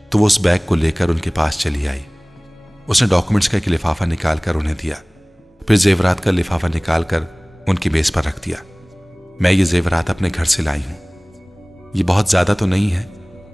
تو وہ اس بیگ کو لے کر ان کے پاس چلی آئی۔ اس نے ڈاکومنٹس کا ایک لفافہ نکال کر انہیں دیا، پھر زیورات کا لفافہ نکال کر ان کی بیس پر رکھ دیا۔ میں یہ زیورات اپنے گھر سے لائی ہوں۔ یہ بہت زیادہ تو نہیں ہے،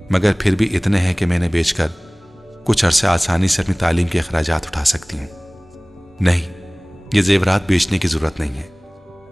مگر پھر بھی اتنے ہیں کہ میں نے بیچ کر کچھ عرصے آسانی سے اپنی تعلیم کے اخراجات اٹھا سکتی ہوں۔ نہیں، یہ زیورات بیچنے کی ضرورت نہیں ہے۔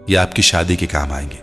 یہ آپ کی شادی کے کام آئیں گے۔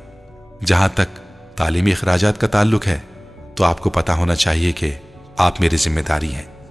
جہاں تک تعلیمی اخراجات کا تعلق ہے، تو آپ کو پتا ہونا چاہیے کہ آپ میری ذمہ داری ہیں۔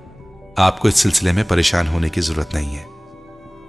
آپ کو اس سلسلے میں پریشان ہونے کی ضرورت نہیں ہے۔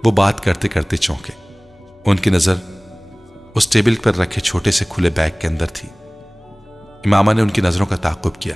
وہ بات کرتے کرتے چونکے۔ ان کی نظر اس ٹیبل پر رکھے چھوٹے سے کھلے بیگ کے اندر تھی۔ امامہ نے ان کی نظروں کا تعقب کیا۔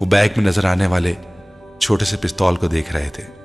وہ بیگ میں نظر آنے والے چھوٹے سے پستول کو دیکھ رہے تھے۔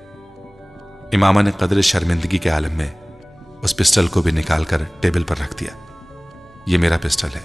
امامہ نے قدر شرمندگی کے عالم میں اس پسٹل کو بھی نکال کر ٹیبل پر رکھ دیا۔ یہ میرا پسٹل ہے۔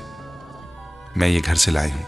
میں یہ گھر سے لائی ہوں۔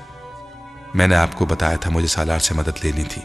میں نے آپ کو بتایا تھا مجھے سالار سے مدد لینی تھی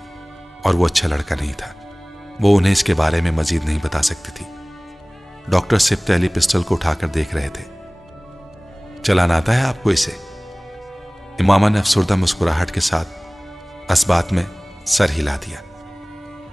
اور وہ اچھا لڑکا نہیں تھا۔ وہ انہیں اس کے بارے میں مزید نہیں بتا سکتی تھی۔ ڈاکٹر سبت علی پسٹل کو اٹھا کر دیکھ رہے تھے۔ چلانا آتا ہے آپ کو اسے؟ امامہ نے افسردہ مسکراہٹ کے ساتھ اسبات میں سر ہلا دیا۔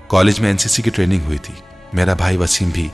کالج میں این سی سی کی ٹریننگ ہوئی تھی۔ میرا بھائی وسیم بھی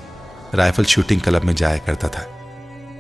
رائفل شوٹنگ کلب میں جایا کرتا تھا۔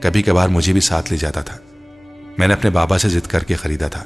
کبھی کبھار مجھے بھی ساتھ لے جاتا تھا۔ میں نے اپنے بابا سے ضد کر کے خریدا تھا۔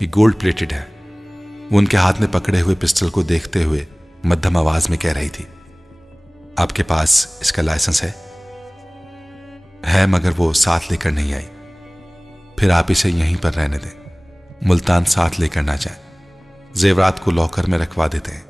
یہ گولڈ پلیٹڈ ہے۔ وہ ان کے ہاتھ میں پکڑے ہوئے پسٹل کو دیکھتے ہوئے مدھم آواز میں کہہ رہی تھی، آپ کے پاس اس کا لائسنس ہے؟ ہے، مگر وہ ساتھ لے کر نہیں آئی۔ پھر آپ اسے یہیں پر رہنے دیں۔ ملتان ساتھ لے کر نہ جائیں۔ زیورات کو لاکر میں رکھوا دیتے ہیں۔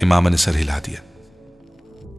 امام نے سر ہلا دیا۔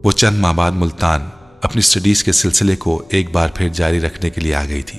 وہ چند ماہ بعد ملتان اپنی سٹڈیز کے سلسلے کو ایک بار پھر جاری رکھنے کے لیے آ گئی تھی۔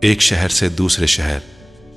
ایک شہر سے دوسرے شہر،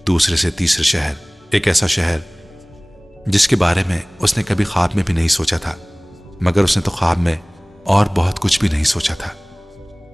دوسرے سے تیسرے شہر، ایک ایسا شہر جس کے بارے میں اس نے کبھی خواب میں بھی نہیں سوچا تھا، مگر اس نے تو خواب میں اور بہت کچھ بھی نہیں سوچا تھا۔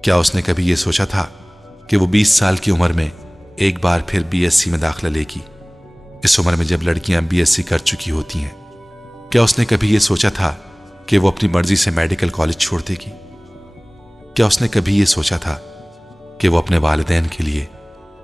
کیا اس نے کبھی یہ سوچا تھا کہ وہ بیس سال کی عمر میں ایک بار پھر بی ایس سی میں داخلہ لے گی؟ اس عمر میں جب لڑکیاں بی ایس سی کر چکی ہوتی ہیں، کیا اس نے کبھی یہ سوچا تھا کہ وہ اپنی مرضی سے میڈیکل کالج چھوڑ دے گی۔ کیا اس نے کبھی یہ سوچا تھا کہ وہ اپنے والدین کے لیے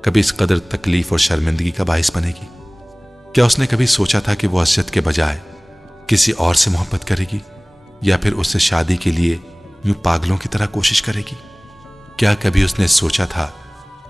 کبھی اس قدر تکلیف اور شرمندگی کا باعث بنے گی؟ کیا اس نے کبھی سوچا تھا کہ وہ حسیت کے بجائے کسی اور سے محبت کرے گی یا پھر اس سے شادی کے لیے یوں پاگلوں کی طرح کوشش کرے گی؟ کیا کبھی اس نے سوچا تھا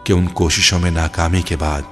کہ ان کوششوں میں ناکامی کے بعد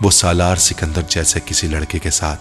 وہ سالار سکندر جیسے کسی لڑکے کے ساتھ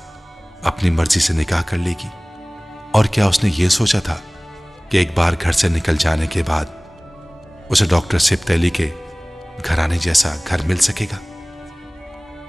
اپنی مرضی سے نکاح کر لے گی؟ اور کیا اس نے یہ سوچا تھا کہ ایک بار گھر سے نکل جانے کے بعد اسے ڈاکٹر سب تیلی کے گھرانے جیسا گھر مل سکے گا؟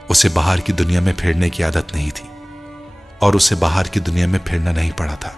اسے باہر کی دنیا میں پھیرنے کی عادت نہیں تھی اور اسے باہر کی دنیا میں پھرنا نہیں پڑا تھا۔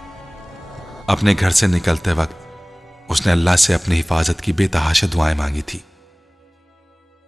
اپنے گھر سے نکلتے وقت اس نے اللہ سے اپنی حفاظت کی بے تحاشا دعائیں مانگی تھی۔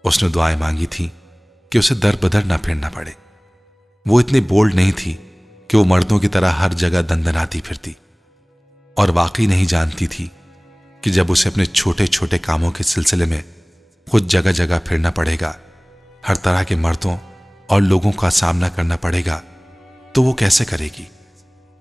اس نے دعائیں مانگی تھی کہ اسے در بدر نہ پھرنا پڑے۔ وہ اتنی بولڈ نہیں تھی کہ وہ مردوں کی طرح ہر جگہ دندناتی پھرتی اور واقعی نہیں جانتی تھی کہ جب اسے اپنے چھوٹے چھوٹے کاموں کے سلسلے میں خود جگہ جگہ پھرنا پڑے گا، ہر طرح کے مردوں اور لوگوں کا سامنا کرنا پڑے گا، تو وہ کیسے کرے گی؟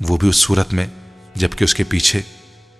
وہ بھی اس صورت میں، جبکہ اس کے پیچھے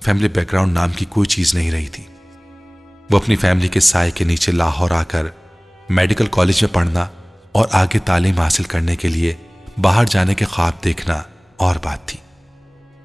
فیملی بیک گراؤنڈ نام کی کوئی چیز نہیں رہی تھی۔ وہ اپنی فیملی کے سائے کے نیچے لاہور آ کر میڈیکل کالج میں پڑھنا اور آگے تعلیم حاصل کرنے کے لیے باہر جانے کے خواب دیکھنا اور بات تھی۔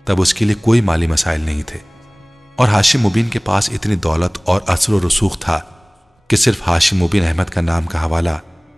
تب اس کے لیے کوئی مالی مسائل نہیں تھے۔ اور ہاشم مبین کے پاس اتنی دولت اور اثر و رسوخ تھا کہ صرف ہاشم مبین احمد کا نام کا حوالہ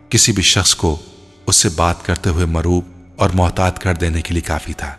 کسی بھی شخص کو اس سے بات کرتے ہوئے مروب اور محتاط کر دینے کے لیے کافی تھا۔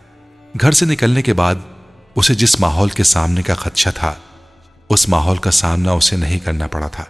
گھر سے نکلنے کے بعد اسے جس ماحول کے سامنے کا خدشہ تھا، اس ماحول کا سامنا اسے نہیں کرنا پڑا تھا۔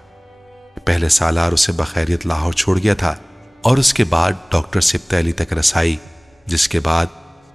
پہلے سالار اسے بخیریت لاہور چھوڑ گیا تھا۔ اور اس کے بعد ڈاکٹر سبت علی تک رسائی، جس کے بعد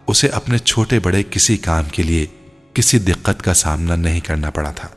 اسے اپنے چھوٹے بڑے کسی کام کے لیے کسی دقت کا سامنا نہیں کرنا پڑا تھا۔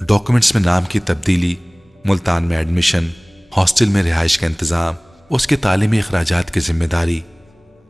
ڈاکومنٹس میں نام کی تبدیلی، ملتان میں ایڈمیشن، ہاسٹل میں رہائش کا انتظام، اس کے تعلیمی اخراجات کی ذمہ داری،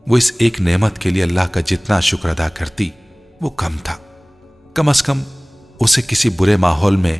وہ اس ایک نعمت کے لیے اللہ کا جتنا شکر ادا کرتی، وہ کم تھا۔ کم از کم اسے کسی برے ماحول میں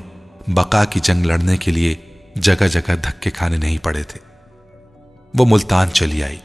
بقا کی جنگ لڑنے کے لیے جگہ جگہ دھکے کھانے نہیں پڑے تھے۔ وہ ملتان چلی آئی۔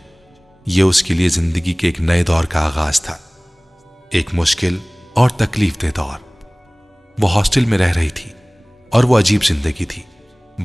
یہ اس کے لیے زندگی کے ایک نئے دور کا آغاز تھا۔ ایک مشکل اور تکلیف دہ دور۔ وہ ہاسٹل میں رہ رہی تھی اور وہ عجیب زندگی تھی۔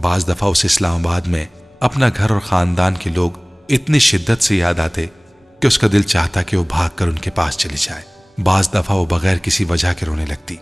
بعض دفعہ اسے اسلام آباد میں اپنا گھر اور خاندان کے لوگ اتنی شدت سے یاد آتے کہ اس کا دل چاہتا کہ وہ بھاگ کر ان کے پاس چلی جائے۔ بعض دفعہ وہ بغیر کسی وجہ کے رونے لگتی۔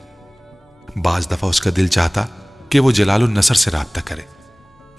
بعض دفعہ اس کا دل چاہتا کہ وہ جلال النصر سے رابطہ کرے۔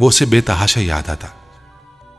وہ اسے بے تحاشا یاد آتا۔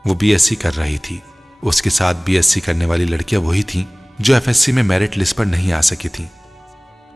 وہ بی ایس سی کر رہی تھی۔ اس کے ساتھ بی ایس سی کرنے والی لڑکیاں وہی تھیں جو ایف ایس سی میں میرٹ لسٹ پر نہیں آ سکی تھیں۔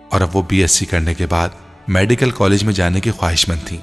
اور اب وہ بی ایس سی کرنے کے بعد میڈیکل کالج میں جانے کی خواہش مند تھیں۔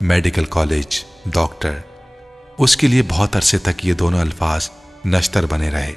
میڈیکل کالج، ڈاکٹر، اس کے لیے بہت عرصے تک یہ دونوں الفاظ نشتر بنے رہے۔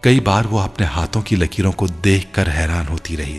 کئی بار وہ اپنے ہاتھوں کی لکیروں کو دیکھ کر حیران ہوتی رہی۔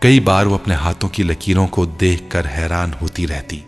کئی بار وہ اپنے ہاتھوں کی لکیروں کو دیکھ کر حیران ہوتی رہتی۔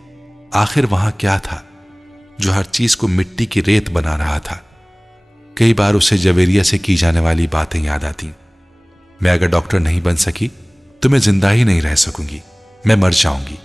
آخر وہاں کیا تھا؟ جو ہر چیز کو مٹی کی ریت بنا رہا تھا۔ کئی بار اسے جویریا سے کی جانے والی باتیں یاد آتی میں اگر ڈاکٹر نہیں بن سکی تو میں زندہ ہی نہیں رہ سکوں گی۔ میں مر جاؤں گی۔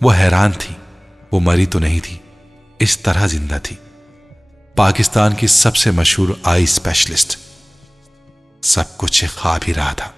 وہ حیران تھی۔ وہ مری تو نہیں تھی۔ اس طرح زندہ تھی۔ پاکستان کی سب سے مشہور آئی اسپیشلسٹ سب کچھ خواب ہی رہا تھا۔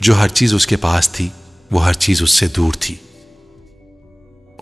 جو ہر چیز اس کے پاس تھی، وہ ہر چیز اس سے دور تھی۔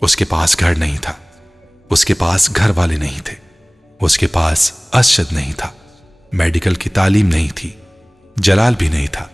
اس کے پاس گھر نہیں تھا۔ اس کے پاس گھر والے نہیں تھے۔ اس کے پاس اشد نہیں تھا۔ میڈیکل کی تعلیم نہیں تھی۔ جلال بھی نہیں تھا۔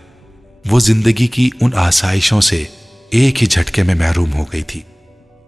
وہ زندگی کی ان آسائشوں سے ایک ہی جھٹکے میں محروم ہو گئی تھی،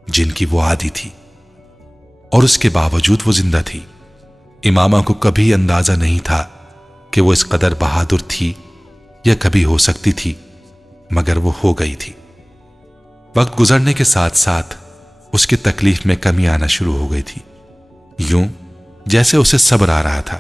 جن کی وہ عادی تھی۔ اور اس کے باوجود وہ زندہ تھی۔ امامہ کو کبھی اندازہ نہیں تھا کہ وہ اس قدر بہادر تھی یا کبھی ہو سکتی تھی، مگر وہ ہو گئی تھی۔ وقت گزرنے کے ساتھ ساتھ اس کی تکلیف میں کمی آنا شروع ہو گئی تھی۔ یوں جیسے اسے صبر آ رہا تھا۔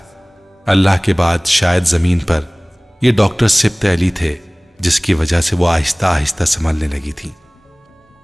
اللہ کے بعد شاید زمین پر یہ ڈاکٹر سبت علی تھے، جس کی وجہ سے وہ آہستہ آہستہ سنبھلنے لگی تھی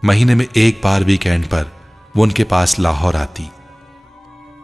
مہینے میں ایک بار ویکینڈ پر وہ ان کے پاس لاہور آتی۔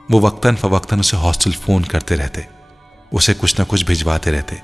وہ وقتاً فوقتاً اسے ہاسٹل فون کرتے رہتے، اسے کچھ نہ کچھ بھجواتے رہتے۔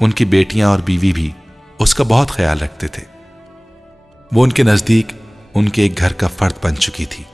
ان کی بیٹیاں اور بیوی بھی اس کا بہت خیال رکھتے تھے۔ وہ ان کے نزدیک ان کے ایک گھر کا فرد بن چکی تھی۔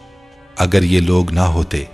اگر یہ لوگ نہ ہوتے،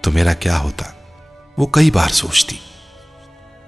تو میرا کیا ہوتا؟ وہ کئی بار سوچتی۔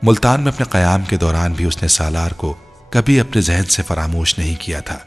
ملتان میں اپنے قیام کے دوران بھی اس نے سالار کو کبھی اپنے ذہن سے فراموش نہیں کیا تھا۔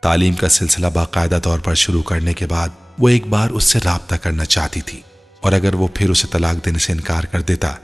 تعلیم کا سلسلہ باقاعدہ طور پر شروع کرنے کے بعد وہ ایک بار اس سے رابطہ کرنا چاہتی تھی۔ اور اگر وہ پھر اسے طلاق دینے سے انکار کر دیتا،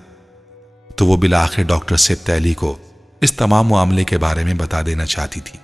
تو وہ بلاخر ڈاکٹر سیب تیلی کو اس تمام معاملے کے بارے میں بتا دینا چاہتی تھی۔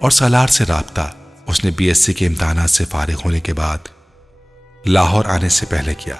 اور سالار سے رابطہ اس نے بی ایس سی کے امتحانات سے فارغ ہونے کے بعد لاہور آنے سے پہلے کیا۔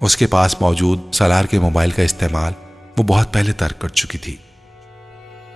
اس کے پاس موجود سالار کے موبائل کا استعمال وہ بہت پہلے ترک کر چکی تھی۔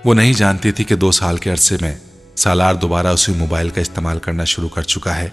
وہ نہیں جانتی تھی کہ دو سال کے عرصے میں سالار دوبارہ اسی موبائل کا استعمال کرنا شروع کر چکا ہے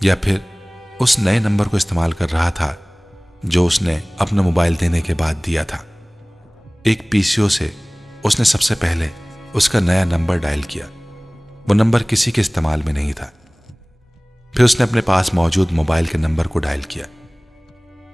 یا پھر اس نئے نمبر کو استعمال کر رہا تھا جو اس نے اپنا موبائل دینے کے بعد دیا تھا۔ ایک پی سی او سے اس نے سب سے پہلے اس کا نیا نمبر ڈائل کیا۔ وہ نمبر کسی کے استعمال میں نہیں تھا۔ پھر اس نے اپنے پاس موجود موبائل کے نمبر کو ڈائل کیا۔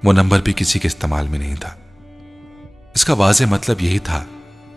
وہ نمبر بھی کسی کے استعمال میں نہیں تھا۔ اس کا واضح مطلب یہی تھا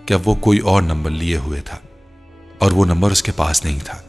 کہ اب وہ کوئی اور نمبر لیے ہوئے تھا اور وہ نمبر اس کے پاس نہیں تھا۔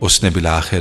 اس نے بلاخر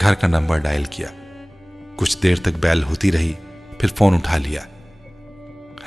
گھر کا نمبر ڈائل کیا۔ کچھ دیر تک بیل ہوتی رہی، پھر فون اٹھا لیا۔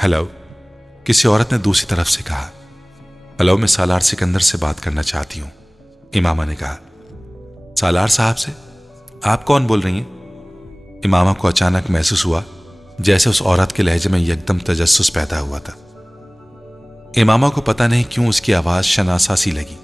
ہیلو، کسی عورت نے دوسری طرف سے کہا ہلو میں سالار سکندر سے بات کرنا چاہتی ہوں۔ امامہ نے کہا، سالار صاحب سے، آپ کون بول رہی ہیں؟ امامہ کو اچانک محسوس ہوا جیسے اس عورت کے لہجے میں یکدم تجسس پیدا ہوا تھا۔ امامہ کو پتہ نہیں کیوں اس کی آواز شناسا سی لگی۔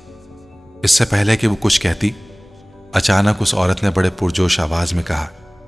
اس سے پہلے کہ وہ کچھ کہتی، اچانک اس عورت نے بڑے پرجوش آواز میں کہا،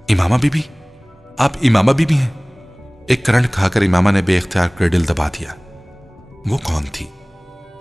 امامہ بی بی آپ امامہ بی بی ہیں۔ ایک کرنٹ کھا کر امامہ نے بے اختیار کریڈل دبا دیا۔ وہ کون تھی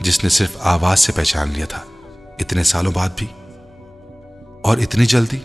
جس نے صرف آواز سے پہچان لیا تھا؟ اتنے سالوں بعد بھی۔ اور اتنی جلدی؟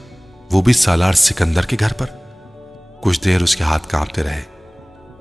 وہ بھی سالار سکندر کے گھر پر۔ کچھ دیر اس کے ہاتھ کانپتے رہے۔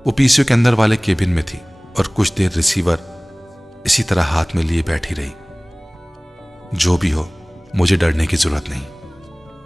وہ پیسیو کے اندر والے کیبن میں تھی اور کچھ دیر ریسیور اسی طرح ہاتھ میں لیے بیٹھی رہی۔ جو بھی ہو، مجھے ڈرنے کی ضرورت نہیں۔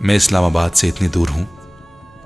میں اسلام آباد سے اتنی دور ہوں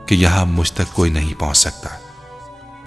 کہ یہاں مجھ تک کوئی نہیں پہنچ سکتا۔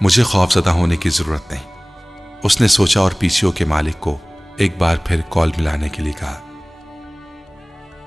مجھے خوف زدہ ہونے کی ضرورت نہیں۔ اس نے سوچا اور پی سی او کے مالک کو ایک بار پھر کال ملانے کے لیے کہا۔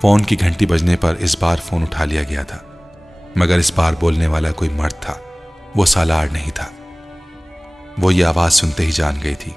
فون کی گھنٹی بجنے پر اس بار فون اٹھا لیا گیا تھا، مگر اس بار بولنے والا کوئی مرد تھا، وہ سالار نہیں تھا۔ وہ یہ آواز سنتے ہی جان گئی تھی۔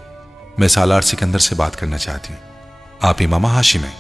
میں سالار سکندر سے بات کرنا چاہتی ہوں۔ آپ امامہ ہاشم ہیں؟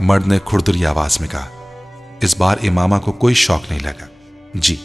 مرد نے کھردری آواز میں کہا، اس بار امامہ کو کوئی شوق نہیں لگا۔ جی۔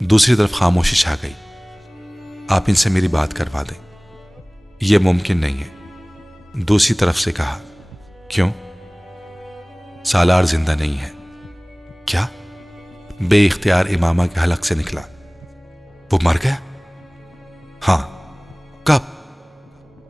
دوسری طرف خاموشی چھا گئی۔ آپ ان سے میری بات کروا دیں۔ یہ ممکن نہیں ہے۔ دوسری طرف سے کہا، کیوں؟ سالار زندہ نہیں ہے۔ کیا؟ بے اختیار امامہ کے حلق سے نکلا۔ وہ مر گیا؟ ہاں۔ کب؟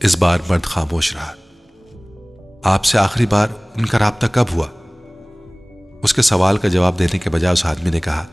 اس بار مرد خاموش رہا۔ آپ سے آخری بار ان کا رابطہ کب ہوا؟ اس کے سوال کا جواب دینے کے بجائے اس آدمی نے کہا،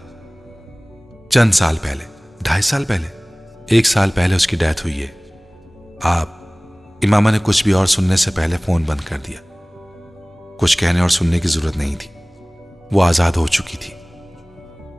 چند سال پہلے، ڈھائی سال پہلے، ایک سال پہلے اس کی ڈیتھ ہوئی ہے۔ آپ، امامہ نے کچھ بھی اور سننے سے پہلے فون بند کر دیا۔ کچھ کہنے اور سننے کی ضرورت نہیں تھی۔ وہ آزاد ہو چکی تھی۔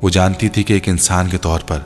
وہ جانتی تھی کہ ایک انسان کے طور پر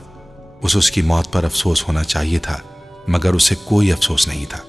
اسے اس کی موت پر افسوس ہونا چاہیے تھا، مگر اسے کوئی افسوس نہیں تھا۔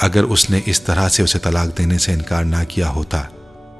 اگر اس نے اس طرح سے اسے طلاق دینے سے انکار نہ کیا ہوتا،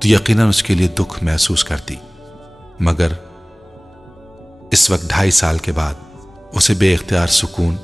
تو یقیناً اس کے لیے دکھ محسوس کرتی۔ مگر اس وقت ڈھائی سال کے بعد اسے بے اختیار سکون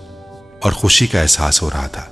اور خوشی کا احساس ہو رہا تھا۔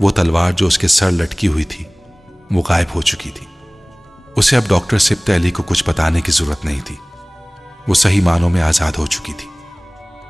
وہ تلوار جو اس کے سر لٹکی ہوئی تھی، وہ غائب ہو چکی تھی۔ اسے اب ڈاکٹر سبت علی کو کچھ بتانے کی ضرورت نہیں تھی۔ وہ صحیح معنوں میں آزاد ہو چکی تھی۔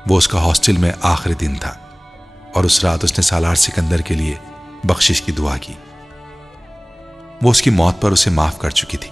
وہ اس کا ہاسٹل میں آخری دن تھا اور اس رات اس نے سالار سکندر کے لیے بخشش کی دعا کی۔ وہ اس کی موت پر اسے معاف کر چکی تھی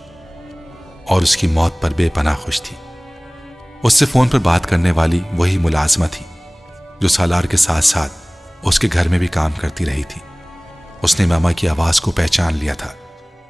اور اس کی موت پر بے پناہ خوش تھی۔ اس سے فون پر بات کرنے والی وہی ملازمہ تھی جو سالار کے ساتھ ساتھ اس کے گھر میں بھی کام کرتی رہی تھی۔ اس نے امامہ کی آواز کو پہچان لیا تھا۔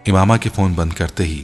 امامہ کے فون بند کرتے ہی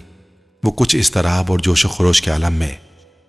وہ کچھ اضطراب اور جوش و خروش کے عالم میں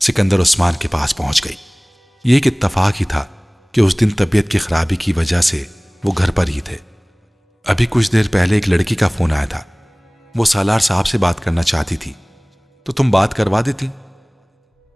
سکندر عثمان کے پاس پہنچ گئی۔ یہ ایک اتفاق ہی تھا کہ اس دن طبیعت کی خرابی کی وجہ سے وہ گھر پر ہی تھے۔ ابھی کچھ دیر پہلے ایک لڑکی کا فون آیا تھا۔ وہ سالار صاحب سے بات کرنا چاہتی تھی۔ تو تم بات کروا دیتی؟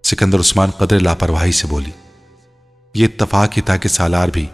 سکندر عثمان قدر لاپرواہی سے بولی، یہ اتفاق ہی تھا کہ سالار بھی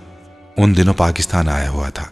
ان دنوں پاکستان آیا ہوا تھا۔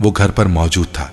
وہ گھر پر موجود تھا۔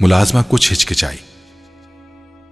ملازمہ کچھ ہچکچائی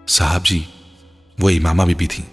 صاحب جی وہ امامہ بھی, بھی تھی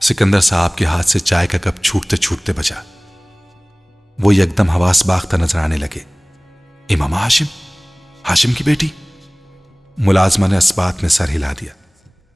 سکندر صاحب کے ہاتھ سے چائے کا کپ چھوٹتے چھوٹتے بچا۔ وہ یکدم حواس باختہ نظر آنے لگے۔ امام ہاشم؟ ہاشم کی بیٹی؟ ملازمہ نے اسبات میں سر ہلا دیا۔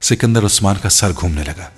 سکندر عثمان کا سر گھومنے لگا۔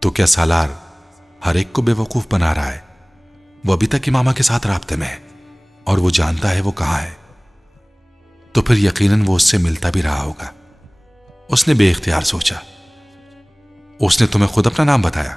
تو کیا سالار ہر ایک کو بے وقوف بنا رہا ہے؟ وہ ابھی تک امامہ کے ساتھ رابطے میں ہے اور وہ جانتا ہے وہ کہاں ہے۔ تو پھر یقیناً وہ اس سے ملتا بھی رہا ہوگا۔ اس نے بے اختیار سوچا۔ اس نے تمہیں خود اپنا نام بتایا۔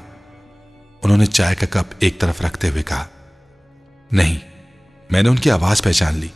انہوں نے چائے کا کپ ایک طرف رکھتے ہوئے کہا، نہیں، میں نے ان کی آواز پہچان لی۔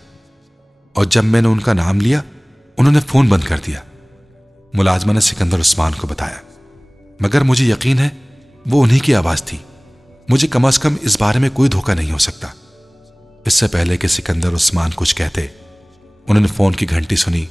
اور جب میں نے ان کا نام لیا، انہوں نے فون بند کر دیا۔ ملازمہ نے سکندر عثمان کو بتایا۔ مگر مجھے یقین ہے، وہ انہی کی آواز تھی۔ مجھے کم از کم اس بارے میں کوئی دھوکہ نہیں ہو سکتا۔ اس سے پہلے کہ سکندر عثمان کچھ کہتے انہوں نے فون کی گھنٹی سنی،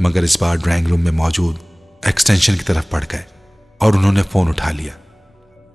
مگر اس بار ڈرائنگ روم میں موجود ایکسٹینشن کی طرف پڑ گئے اور انہوں نے فون اٹھا لیا۔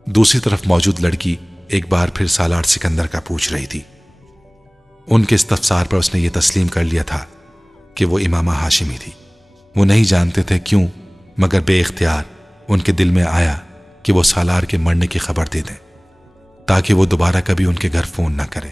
دوسری طرف موجود لڑکی ایک بار پھر سالار سکندر کا پوچھ رہی تھی۔ ان کے استفسار پر اس نے یہ تسلیم کر لیا تھا کہ وہ امامہ ہاشمی تھی۔ وہ نہیں جانتے تھے کیوں، مگر بے اختیار ان کے دل میں آیا کہ وہ سالار کے مرنے کی خبر دے دیں، تاکہ وہ دوبارہ کبھی ان کے گھر فون نہ کرے۔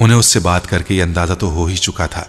انہیں اس سے بات کر کے یہ اندازہ تو ہو ہی چکا تھا۔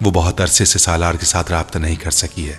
وہ بہت عرصے سے سالار کے ساتھ رابطہ نہیں کر سکی ہے۔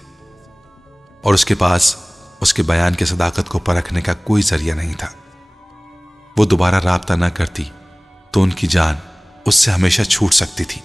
اور اس کے پاس اس کے بیان کی صداقت کو پرکھنے کا کوئی ذریعہ نہیں تھا۔ وہ دوبارہ رابطہ نہ کرتی تو ان کی جان اس سے ہمیشہ چھوٹ سکتی تھی۔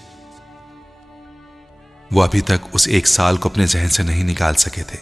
وہ ابھی تک اس ایک سال کو اپنے ذہن سے نہیں نکال سکے تھے۔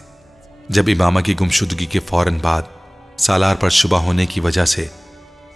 جب امامہ کی گمشدگی کے فوراً بعد سالار پر شبہ ہونے کی وجہ سے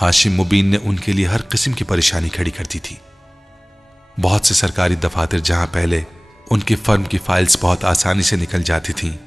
ہاشم مبین نے ان کے لیے ہر قسم کی پریشانی کھڑی کر دی تھی۔ بہت سے سرکاری دفاتر جہاں پہلے ان کی فرم کی فائلز بہت آسانی سے نکل جاتی تھیں،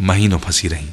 مہینوں پھنسی رہیں۔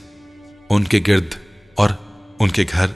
ان کے گرد اور ان کے گھر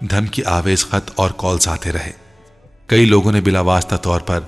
دھمکی آویز خط اور کالز آتے رہے۔ کئی لوگوں نے بلا واسطہ طور پر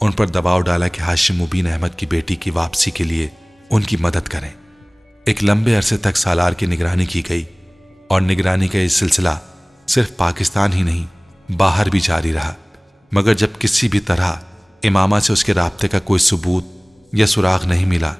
ان پر دباؤ ڈالا کہ ہاشم مبین احمد کی بیٹی کی واپسی کے لیے ان کی مدد کریں۔ ایک لمبے عرصے تک سالار کی نگرانی کی گئی اور نگرانی کا یہ سلسلہ صرف پاکستان ہی نہیں، باہر بھی جاری رہا۔ مگر جب کسی بھی طرح امامہ سے اس کے رابطے کا کوئی ثبوت یا سراغ نہیں ملا،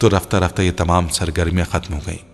تو رفتہ رفتہ یہ تمام سرگرمیاں ختم ہو گئیں۔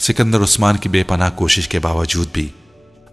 سکندر عثمان کی بے پناہ کوشش کے باوجود بھی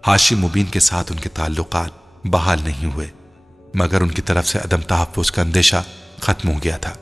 ہاشی مبین کے ساتھ ان کے تعلقات بحال نہیں ہوئے، مگر ان کی طرف سے عدم تحفظ کا اندیشہ ختم ہو گیا تھا۔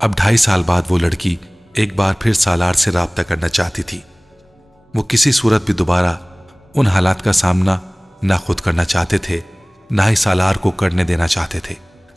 اب ڈھائی سال بعد وہ لڑکی ایک بار پھر سالار سے رابطہ کرنا چاہتی تھی۔ وہ کسی صورت بھی دوبارہ ان حالات کا سامنا نہ خود کرنا چاہتے تھے، نہ ہی سالار کو کرنے دینا چاہتے تھے۔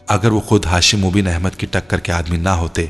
اگر وہ خود ہاشم مبین احمد کی ٹکر کے آدمی نہ ہوتے،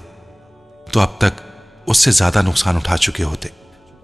تو اب تک اس سے زیادہ نقصان اٹھا چکے ہوتے۔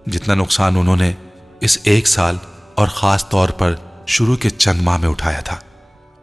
جتنا نقصان انہوں نے اس ایک سال اور خاص طور پر شروع کے چند ماہ میں اٹھایا تھا۔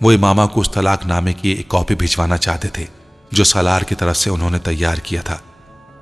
وہ امامہ کو اس طلاق نامے کی ایک کاپی بھجوانا چاہتے تھے، جو سالار کی طرف سے انہوں نے تیار کیا تھا۔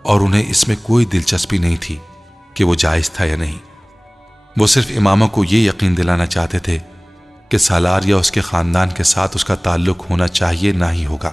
اور انہیں اس میں کوئی دلچسپی نہیں تھی کہ وہ جائز تھا یا نہیں۔ وہ صرف امامہ کو یہ یقین دلانا چاہتے تھے کہ سالار یا اس کے خاندان کے ساتھ اس کا تعلق ہونا چاہیے نہ ہی ہوگا۔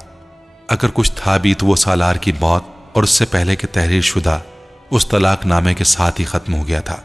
اگر کچھ تھا بھی تو وہ سالار کی موت اور اس سے پہلے کے تحریر شدہ اس طلاق نامے کے ساتھ ہی ختم ہو گیا تھا۔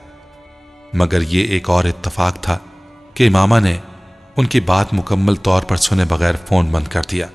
مگر یہ ایک اور اتفاق تھا کہ امامہ نے ان کی بات مکمل طور پر سنے بغیر فون بند کر دیا۔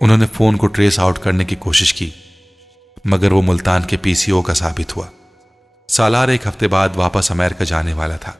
انہوں نے فون کو ٹریس آؤٹ کرنے کی کوشش کی، مگر وہ ملتان کے پی سی او کا ثابت ہوا۔ سالار ایک ہفتے بعد واپس امریکہ جانے والا تھا۔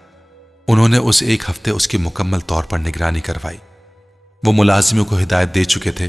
انہوں نے اس ایک ہفتے اس کی مکمل طور پر نگرانی کروائی۔ وہ ملازموں کو ہدایت دے چکے تھے۔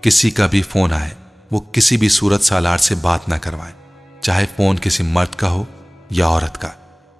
کسی کا بھی فون آئے، وہ کسی بھی صورت سالار سے بات نہ کروائیں۔ چاہے فون کسی مرد کا ہو یا عورت کا،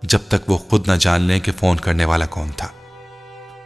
جب تک وہ خود نہ جان لیں کہ فون کرنے والا کون تھا۔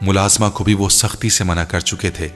ملازمہ کو بھی وہ سختی سے منع کر چکے تھے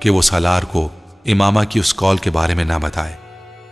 کہ وہ سالار کو امامہ کی اس کال کے بارے میں نہ بتائے۔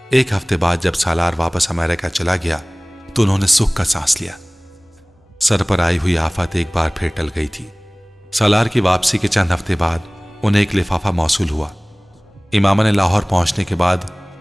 ایک ہفتے بعد جب سالار واپس امریکہ چلا گیا تو انہوں نے سکھ کا سانس لیا۔ سر پر آئی ہوئی آفت ایک بار پھر ٹل گئی تھی۔ سالار کی واپسی کے چند ہفتے بعد انہیں ایک لفافہ موصول ہوا۔ امامہ نے لاہور پہنچنے کے بعد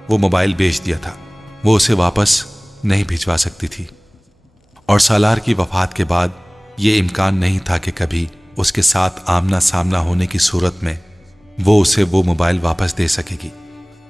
وہ موبائل بیچ دیا تھا۔ وہ اسے واپس نہیں بھجوا سکتی تھی۔ اور سالار کی وفات کے بعد یہ امکان نہیں تھا کہ کبھی اس کے ساتھ آمنا سامنا ہونے کی صورت میں وہ اسے وہ موبائل واپس دے سکے گی۔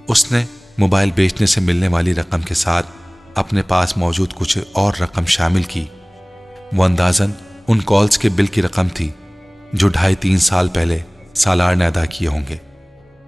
اس نے موبائل بیچنے سے ملنے والی رقم کے ساتھ اپنے پاس موجود کچھ اور رقم شامل کی۔ وہ اندازن ان کالز کے بل کی رقم تھی جو ڈھائی تین سال پہلے سالار نے ادا کیے ہوں گے۔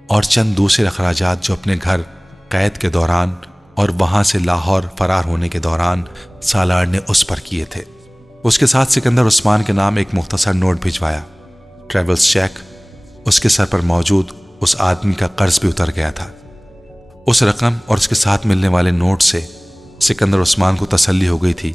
اور چند دوسرے اخراجات جو اپنے گھر قید کے دوران اور وہاں سے لاہور فرار ہونے کے دوران سالار نے اس پر کیے تھے۔ اس کے ساتھ سکندر عثمان کے نام ایک مختصر نوٹ بھجوایا۔ Travels cheque. اس کے سر پر موجود اس آدمی کا قرض بھی اتر گیا تھا۔ اس رقم اور اس کے ساتھ ملنے والے نوٹ سے سکندر عثمان کو تسلی ہو گئی تھی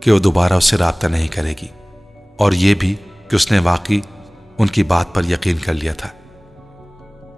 کہ وہ دوبارہ اس سے رابطہ نہیں کرے گی۔ اور یہ بھی کہ اس نے واقعی ان کی بات پر یقین کر لیا تھا۔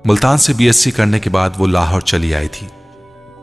ملتان سے بی ایس سی کرنے کے بعد وہ لاہور چلی آئی تھی۔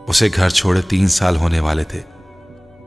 اسے گھر چھوڑے تین سال ہونے والے تھے۔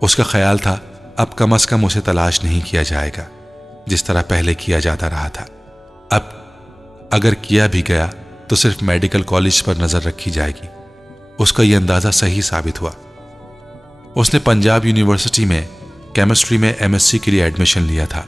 اس کا خیال تھا، اب کم از کم اسے تلاش نہیں کیا جائے گا، جس طرح پہلے کیا جاتا رہا تھا۔ اب اگر کیا بھی گیا، تو صرف میڈیکل کالج پر نظر رکھی جائے گی۔ اس کا یہ اندازہ صحیح ثابت ہوا۔ اس نے پنجاب یونیورسٹی میں کیمسٹری میں ایم ایس سی کے لیے ایڈمیشن لیا تھا۔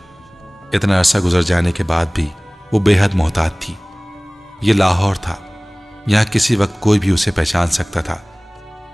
اتنا عرصہ گزر جانے کے بعد بھی وہ بے حد محتاط تھی۔ یہ لاہور تھا۔ یہاں کسی وقت کوئی بھی اسے پہچان سکتا تھا۔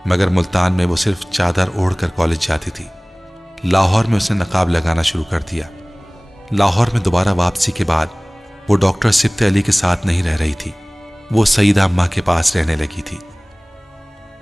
مگر ملتان میں وہ صرف چادر اوڑھ کر کالج جاتی تھی۔ لاہور میں اس نے نقاب لگانا شروع کر دیا۔ لاہور میں دوبارہ واپسی کے بعد وہ ڈاکٹر سبت علی کے ساتھ نہیں رہ رہی تھی۔ وہ سعیدہ اماں کے پاس رہنے لگی تھی۔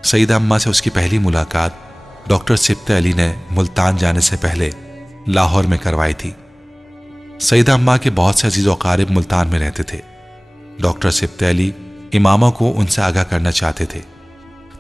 سعیدہ اماں سے اس کی پہلی ملاقات ڈاکٹر سبت علی نے ملتان جانے سے پہلے لاہور میں کروائی تھی۔ سعیدہ اماں کے بہت سے عزیز و قارب ملتان میں رہتے تھے۔ ڈاکٹر سبت علی اماموں کو ان سے آگاہ کرنا چاہتے تھے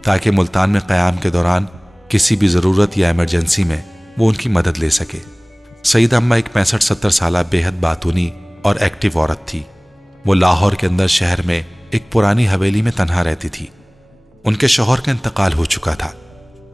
تاکہ ملتان میں قیام کے دوران کسی بھی ضرورت یا ایمرجنسی میں وہ ان کی مدد لے سکے۔ سعید اماں ایک پینسٹھ ستر سالہ بے حد باتونی اور ایکٹیو عورت تھی۔ وہ لاہور کے اندر شہر میں ایک پرانی حویلی میں تنہا رہتی تھی۔ ان کے شوہر کا انتقال ہو چکا تھا۔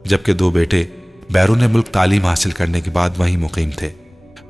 جبکہ دو بیٹے بیرون ملک تعلیم حاصل کرنے کے بعد وہیں مقیم تھے۔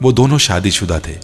وہ دونوں شادی شدہ تھے۔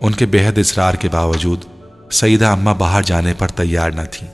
ان کے بے حد اصرار کے باوجود سعیدہ اماں باہر جانے پر تیار نہ تھیں۔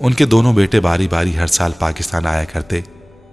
ان کے دونوں بیٹے باری باری ہر سال پاکستان آیا کرتے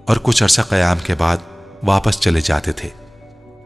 اور کچھ عرصہ قیام کے بعد واپس چلے جاتے تھے۔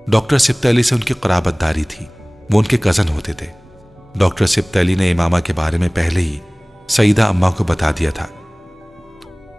ڈاکٹر سبت علی سے ان کی قرابت داری تھی۔ وہ ان کے کزن ہوتے تھے۔ ڈاکٹر سبت علی نے امامہ کے بارے میں پہلے ہی سعیدہ اماں کو بتا دیا تھا۔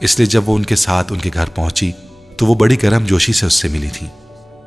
اس لیے جب وہ ان کے ساتھ ان کے گھر پہنچی تو وہ بڑی گرم جوشی سے اس سے ملی تھی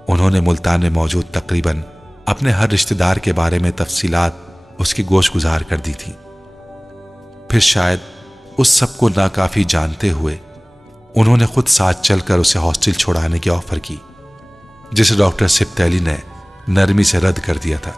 انہوں نے ملتان میں موجود تقریباً اپنے ہر رشتہ دار کے بارے میں تفصیلات اس کی گوش گزار کر دی تھی پھر شاید اس سب کو ناکافی جانتے ہوئے انہوں نے خود ساتھ چل کر اسے ہاسٹل چھوڑانے کی آفر کی، جسے ڈاکٹر سپتیلی نے نرمی سے رد کر دیا تھا۔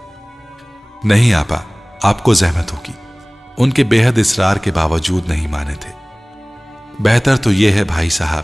نہیں آپا، آپ کو زحمت ہوگی۔ ان کے بے حد اصرار کے باوجود نہیں مانے تھے۔ بہتر تو یہ ہے بھائی صاحب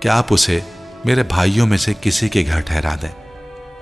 کہ آپ اسے میرے بھائیوں میں سے کسی کے گھر ٹھہرا دیں؟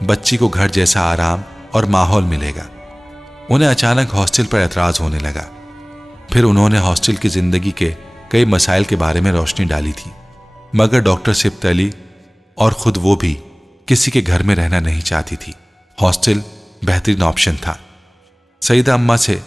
بچی کو گھر جیسا آرام اور ماحول ملے گا۔ انہیں اچانک ہاسٹل پر اعتراض ہونے لگا۔ پھر انہوں نے ہاسٹل کی زندگی کے کئی مسائل کے بارے میں روشنی ڈالی تھی۔ مگر ڈاکٹر سبت علی اور خود وہ بھی کسی کے گھر میں رہنا نہیں چاہتی تھی۔ ہاسٹل بہترین آپشن تھا۔ سعیدہ اماں سے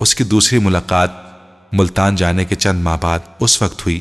اس کی دوسری ملاقات ملتان جانے کے چند ماہ بعد اس وقت ہوئی۔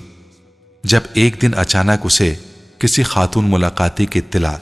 جب ایک دن اچانک اسے کسی خاتون ملاقاتی کی اطلاع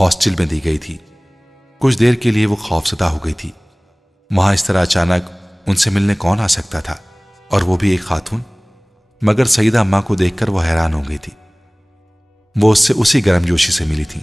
ہاسٹل میں دی گئی تھی۔ کچھ دیر کے لیے وہ خوفزدہ ہو گئی تھی۔ وہاں اس طرح اچانک ان سے ملنے کون آ سکتا تھا؟ اور وہ بھی ایک خاتون؟ مگر سعیدہ اماں کو دیکھ کر وہ حیران ہو گئی تھی۔ وہ اس سے اسی گرم جوشی سے ملی تھی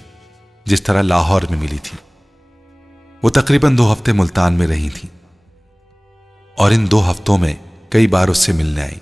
جس طرح لاہور میں ملی تھی وہ تقریباً دو ہفتے ملتان میں رہی تھی اور ان دو ہفتوں میں کئی بار اس سے ملنے آئی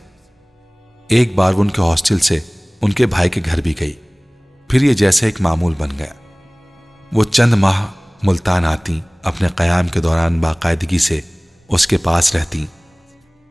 ایک بار وہ ان کے ہاسٹل سے ان کے بھائی کے گھر بھی گئی۔ پھر یہ جیسے ایک معمول بن گیا۔ وہ چند ماہ ملتان آتی اپنے قیام کے دوران باقاعدگی سے اس کے پاس رہتی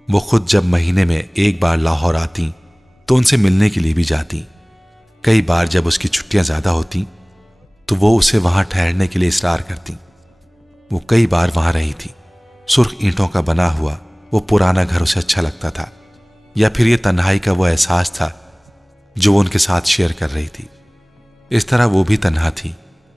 وہ خود جب مہینے میں ایک بار لاہور آتی تو ان سے ملنے کے لیے بھی جاتی۔ کئی بار جب اس کی چھٹیاں زیادہ ہوتی تو وہ اسے وہاں ٹھہرنے کے لیے اصرار کرتی وہ کئی بار وہاں رہی تھی سرخ اینٹوں کا بنا ہوا وہ پرانا گھر اسے اچھا لگتا تھا۔ یا پھر یہ تنہائی کا وہ احساس تھا جو وہ ان کے ساتھ شیئر کر رہی تھی۔ اس طرح وہ بھی تنہا تھی،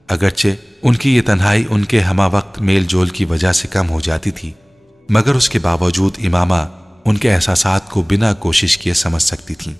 اگرچہ ان کی یہ تنہائی ان کے ہما وقت میل جول کی وجہ سے کم ہو جاتی تھی، مگر اس کے باوجود امامہ ان کے احساسات کو بنا کوشش کیے سمجھ سکتی تھیں۔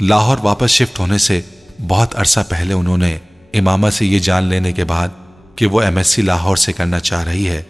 لاہور واپس شفٹ ہونے سے بہت عرصہ پہلے انہوں نے امامہ سے یہ جان لینے کے بعد کہ وہ ایم ایس سی لاہور سے کرنا چاہ رہی ہے،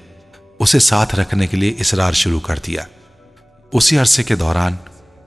اسے ساتھ رکھنے کے لیے اصرار شروع کر دیا۔ اسی عرصے کے دوران،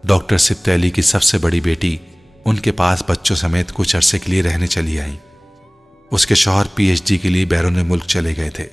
ڈاکٹر سبت علی کی سب سے بڑی بیٹی ان کے پاس بچوں سمیت کچھ عرصے کے لیے رہنے چلی آئی اس کے شوہر پی ایچ ڈی کے لیے بیرون ملک چلے گئے تھے۔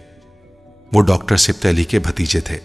وہ ڈاکٹر سبت علی کے بھتیجے تھے۔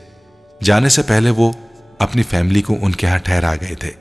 جانے سے پہلے وہ اپنی فیملی کو ان کے ہاں ٹھہرا گئے تھے۔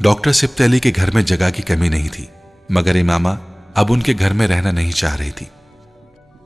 ڈاکٹر سبت علی کے گھر میں جگہ کی کمی نہیں تھی، مگر امامہ اب ان کے گھر میں رہنا نہیں چاہ رہی تھی۔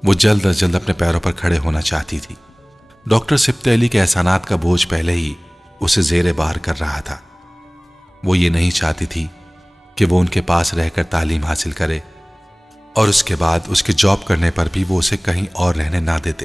وہ جلد از جلد اپنے پیروں پر کھڑے ہونا چاہتی تھی۔ ڈاکٹر سبت علی کے احسانات کا بوجھ پہلے ہی اسے زیر بار کر رہا تھا۔ وہ یہ نہیں چاہتی تھی کہ وہ ان کے پاس رہ کر تعلیم حاصل کرے اور اس کے بعد اس کے جاب کرنے پر بھی وہ اسے کہیں اور رہنے نہ دیتے۔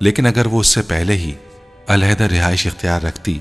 لیکن اگر وہ اس سے پہلے ہی علیحدہ رہائش اختیار رکھتی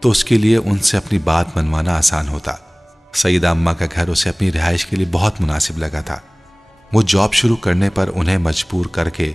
تو اس کے لیے ان سے اپنی بات منوانا آسان ہوتا۔ سعیدہ اماں کا گھر اسے اپنی رہائش کے لیے بہت مناسب لگا تھا۔ وہ جاب شروع کرنے پر انہیں مجبور کر کے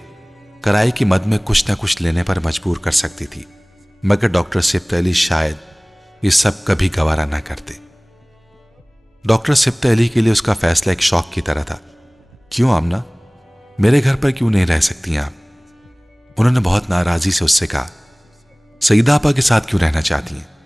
کرائے کی مد میں کچھ نہ کچھ لینے پر مجبور کر سکتی تھی، مگر ڈاکٹر سبت علی شاید یہ سب کبھی گوارا نہ کرتے۔ ڈاکٹر سبت علی کے لیے اس کا فیصلہ ایک شوق کی طرح تھا۔ کیوں آمنا؟ میرے گھر پر کیوں نہیں رہ سکتی آپ؟ انہوں نے بہت ناراضی سے اس سے کہا سعیدہ آپا کے ساتھ کیوں رہنا چاہتی ہیں؟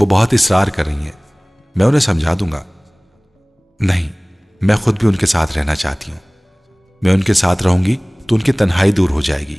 وہ بہت اصرار کر رہی ہیں۔ میں انہیں سمجھا دوں گا۔ نہیں، میں خود بھی ان کے ساتھ رہنا چاہتی ہوں۔ میں ان کے ساتھ رہوں گی تو ان کی تنہائی دور ہو جائے گی۔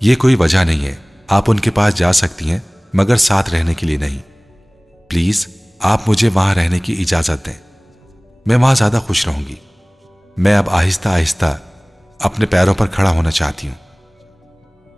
یہ کوئی وجہ نہیں ہے۔ آپ ان کے پاس جا سکتی ہیں، مگر ساتھ رہنے کے لیے نہیں۔ پلیز، آپ مجھے وہاں رہنے کی اجازت دیں۔ میں وہاں زیادہ خوش رہوں گی۔ میں اب آہستہ آہستہ اپنے پیروں پر کھڑا ہونا چاہتی ہوں۔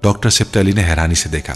ڈاکٹر سپت علی نے حیرانی سے دیکھا،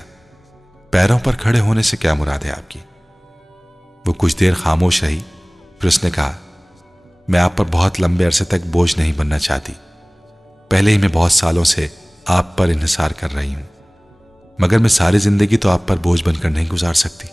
پیروں پر کھڑے ہونے سے کیا مراد ہے آپ کی؟ وہ کچھ دیر خاموش رہی، پھر اس نے کہا، میں آپ پر بہت لمبے عرصے تک بوجھ نہیں بننا چاہتی۔ پہلے ہی میں بہت سالوں سے آپ پر انحصار کر رہی ہوں۔ مگر میں ساری زندگی تو آپ پر بوجھ بن کر نہیں گزار سکتی۔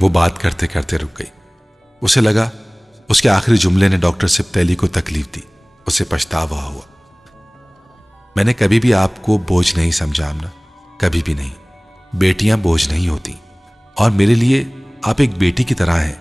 وہ بات کرتے کرتے رک گئی۔ اسے لگا اس کے آخری جملے نے ڈاکٹر سپتیلی کو تکلیف دی۔ اسے پچھتاوا ہوا۔ میں نے کبھی بھی آپ کو بوجھ نہیں سمجھا امنا کبھی بھی نہیں۔ بیٹیاں بوجھ نہیں ہوتی۔ اور میرے لیے آپ ایک بیٹی کی طرح ہیں۔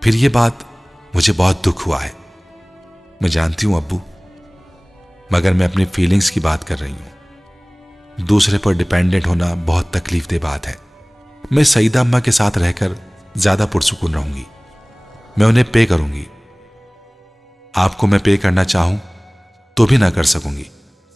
پھر یہ بات مجھے بہت دکھ ہوا ہے۔ میں جانتی ہوں ابو مگر میں اپنی فیلنگز کی بات کر رہی ہوں۔ دوسرے پر ڈپینڈنٹ ہونا بہت تکلیف دہ بات ہے۔ میں سعیدہ اماں کے ساتھ رہ کر زیادہ پرسکون رہوں گی۔ میں انہیں پے کروں گی۔ آپ کو میں پے کرنا چاہوں تو بھی نہ کر سکوں گی۔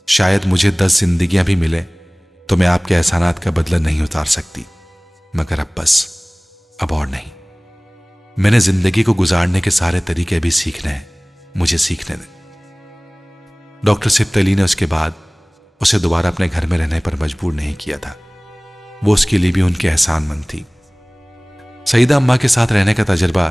شاید مجھے دس زندگیاں بھی ملیں تو میں آپ کے احسانات کا بدلہ نہیں اتار سکتی۔ مگر اب بس، اب اور نہیں۔ میں نے زندگی کو گزارنے کے سارے طریقے بھی سیکھنے ہیں۔ مجھے سیکھنے دیں۔ ڈاکٹر سپتلی نے اس کے بعد اسے دوبارہ اپنے گھر میں رہنے پر مجبور نہیں کیا تھا۔ وہ اس کے لیے بھی ان کے احسان مند تھی۔ سعیدہ اماں کے ساتھ رہنے کا تجربہ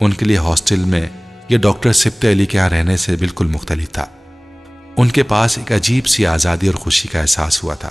ان کے لیے ہاسٹل میں یا ڈاکٹر سپت علی کے یہاں رہنے سے بالکل مختلف تھا۔ ان کے پاس ایک عجیب سی آزادی اور خوشی کا احساس ہوا تھا۔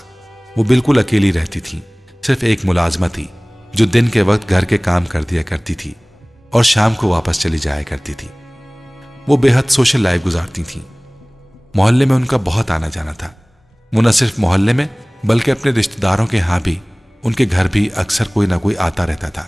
وہ بالکل اکیلی رہتی تھی صرف ایک ملازمہ تھی جو دن کے وقت گھر کے کام کر دیا کرتی تھی اور شام کو واپس چلی جایا کرتی تھی۔ وہ بے حد سوشل لائف گزارتی تھیں۔ محلے میں ان کا بہت آنا جانا تھا۔ وہ نہ صرف محلے میں، بلکہ اپنے رشتہ داروں کے ہاں بھی، ان کے گھر بھی اکثر کوئی نہ کوئی آتا رہتا تھا۔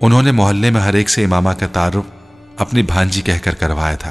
انہوں نے محلے میں ہر ایک سے امامہ کا تعارف اپنی بھانجی کہہ کر کروایا تھا۔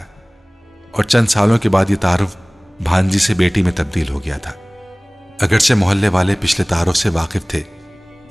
اور چند سالوں کے بعد یہ تعارف بھانجی سے بیٹی میں تبدیل ہو گیا تھا۔ اگرچہ محلے والے پچھلے تعارف سے واقف تھے،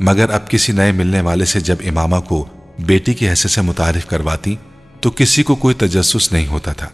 مگر اب کسی نئے ملنے والے سے جب امامہ کو بیٹی کی حیثیت سے متعارف کرواتی، تو کسی کو کوئی تجسس نہیں ہوتا تھا۔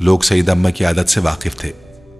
لوگ سعید امہ کی عادت سے واقف تھے۔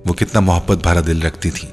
وہ کتنا محبت بھرا دل رکھتی تھیں۔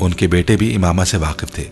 ان کے بیٹے بھی امامہ سے واقف تھے۔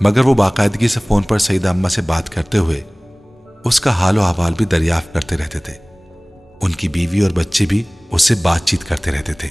مگر وہ باقاعدگی سے فون پر سعید امہ سے بات کرتے ہوئے اس کا حال و احوال بھی دریافت کرتے رہتے تھے۔ ان کی بیوی اور بچے بھی اس سے بات چیت کرتے رہتے تھے۔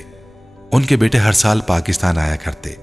ان کے بیٹے ہر سال پاکستان آیا کرتے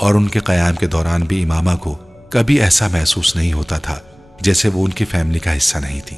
اور ان کے قیام کے دوران بھی امامہ کو کبھی ایسا محسوس نہیں ہوتا تھا جیسے وہ ان کی فیملی کا حصہ نہیں تھی۔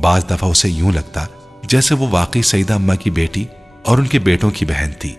بعض دفعہ اسے یوں لگتا جیسے وہ واقعی سعیدہ اماں کی بیٹی اور ان کے بیٹوں کی بہن تھی۔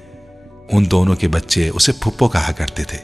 ان دونوں کے بچے اسے پھپو کہا کرتے تھے۔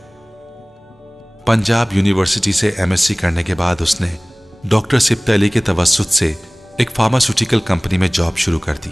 پنجاب یونیورسٹی سے ایم ایس سی کرنے کے بعد اس نے ڈاکٹر سپت علی کے توسط سے ایک فارماسوٹیکل کمپنی میں جاب شروع کر دی۔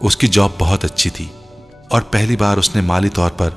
اس کی جاب بہت اچھی تھی اور پہلی بار اس نے مالی طور پر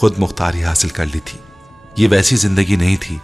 خود مختاری حاصل کر لی تھی۔ یہ ویسی زندگی نہیں تھی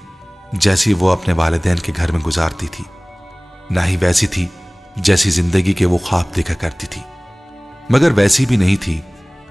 جیسی وہ اپنے والدین کے گھر میں گزارتی تھی۔ نہ ہی ویسی تھی جیسی زندگی کے وہ خواب دیکھا کرتی تھی۔ مگر ویسی بھی نہیں تھی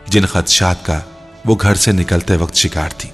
جن خدشات کا وہ گھر سے نکلتے وقت شکار تھی۔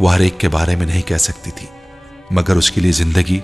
وہ ہر ایک کے بارے میں نہیں کہہ سکتی تھی، مگر اس کے لیے زندگی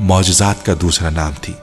معجزات کا دوسرا نام تھی۔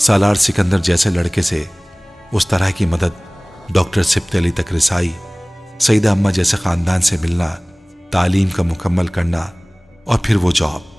سالار سکندر جیسے لڑکے سے اس طرح کی مدد ڈاکٹر سپت علی تک رسائی سعیدہ اماں جیسے خاندان سے ملنا، تعلیم کا مکمل کرنا اور پھر وہ جاب۔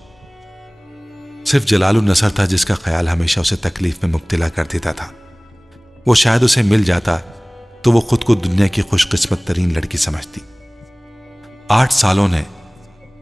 صرف جلال النصر تھا جس کا خیال ہمیشہ اسے تکلیف میں مبتلا کر دیتا تھا۔ وہ شاید اسے مل جاتا تو وہ خود کو دنیا کی خوش قسمت ترین لڑکی سمجھتی۔ آٹھ سالوں نے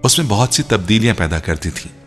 اس میں بہت سی تبدیلیاں پیدا کرتی تھیں۔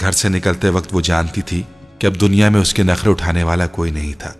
گھر سے نکلتے وقت وہ جانتی تھی کہ اب دنیا میں اس کے نخرے اٹھانے والا کوئی نہیں تھا۔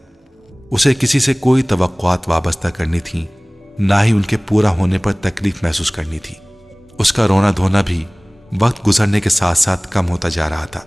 اسے کسی سے کوئی توقعات وابستہ کرنی تھی نہ ہی ان کے پورا ہونے پر تکلیف محسوس کرنی تھی۔ اس کا رونا دھونا بھی وقت گزرنے کے ساتھ ساتھ کم ہوتا جا رہا تھا۔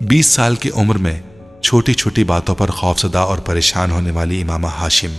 بیس سال کی عمر میں چھوٹی چھوٹی باتوں پر خوفزدہ اور پریشان ہونے والی امامہ ہاشم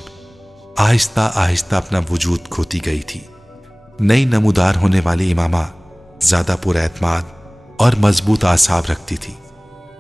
آہستہ آہستہ اپنا وجود کھوتی گئی تھی۔ نئی نمودار ہونے والی امامہ زیادہ پر اعتماد اور مضبوط آساب رکھتی تھی،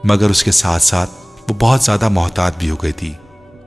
مگر اس کے ساتھ ساتھ وہ بہت زیادہ محتاط بھی ہو گئی تھی۔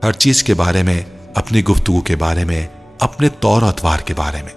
ہر چیز کے بارے میں، اپنی گفتگو کے بارے میں، اپنے طور اتوار کے بارے میں۔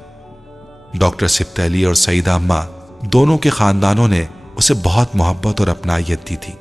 ڈاکٹر سپتیلی اور سعیدہ اماں دونوں کے خاندانوں نے اسے بہت محبت اور اپنائیت دی تھی،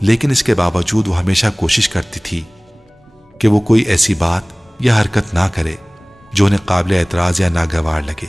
لیکن اس کے باوجود وہ ہمیشہ کوشش کرتی تھی کہ وہ کوئی ایسی بات یا حرکت نہ کرے جو انہیں قابل اعتراض یا ناگوار لگے۔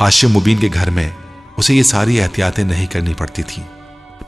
ہاشم مبین کے گھر میں اسے یہ ساری احتیاطیں نہیں کرنی پڑتی تھیں،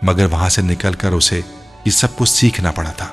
مگر وہاں سے نکل کر اسے یہ سب کچھ سیکھنا پڑا تھا۔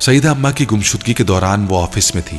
سعیدہ اماں کی گمشدگی کے دوران وہ آفس میں تھی۔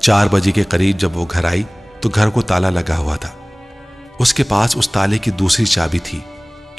چار بجے کے قریب جب وہ گھر آئی تو گھر کو تالا لگا ہوا تھا۔ اس کے پاس اس تالے کی دوسری چابی تھی۔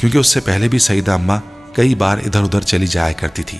کیونکہ اس سے پہلے بھی سعیدہ اماں کئی بار ادھر ادھر چلی جایا کرتی تھی۔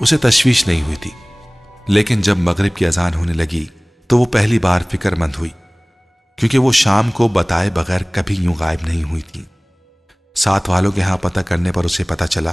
اسے تشویش نہیں ہوئی تھی۔ لیکن جب مغرب کی اذان ہونے لگی تو وہ پہلی بار فکر مند ہوئی، کیونکہ وہ شام کو بتائے بغیر کبھی یوں غائب نہیں ہوئی تھی ساتھ والوں کے ہاں پتہ کرنے پر اسے پتا چلا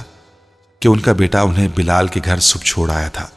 کہ ان کا بیٹا انہیں بلال کے گھر سب چھوڑ آیا تھا۔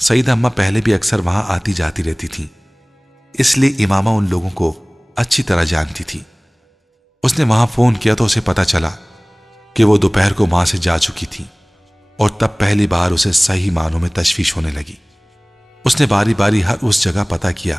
سعید اماں پہلے بھی اکثر وہاں آتی جاتی رہتی تھی اس لیے امامہ ان لوگوں کو اچھی طرح جانتی تھی اس نے وہاں فون کیا تو اسے پتا چلا کہ وہ دوپہر کو وہاں سے جا چکی تھی اور تب پہلی بار اسے صحیح معنوں میں تشویش ہونے لگی۔ اس نے باری باری ہر اس جگہ پتا کیا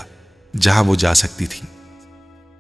جہاں وہ جا سکتی تھی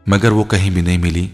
مگر وہ کہیں بھی نہیں ملی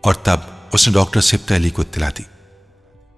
اور تب اس نے ڈاکٹر سپت علی کو اطلاع دی۔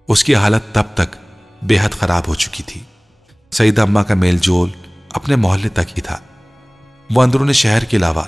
اس کی حالت تب تک بے حد خراب ہو چکی تھی۔ سعید اما کا میل جول اپنے محلے تک ہی تھا۔ وہ اندرون شہر کے علاوہ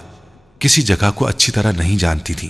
کسی جگہ کو اچھی طرح نہیں جانتی تھی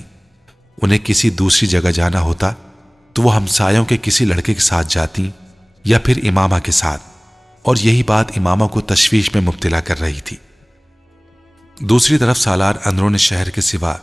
انہیں کسی دوسری جگہ جانا ہوتا تو وہ ہمسایوں کے کسی لڑکے کے ساتھ جاتی یا پھر امامہ کے ساتھ۔ اور یہی بات امامہ کو تشویش میں مبتلا کر رہی تھی۔ دوسری طرف سالار اندرون شہر کے سوا،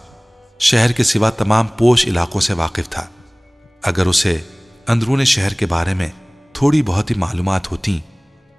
شہر کے سوا تمام پوش علاقوں سے واقف تھا۔ اگر اسے اندرون شہر کے بارے میں تھوڑی بہت ہی معلومات ہوتی،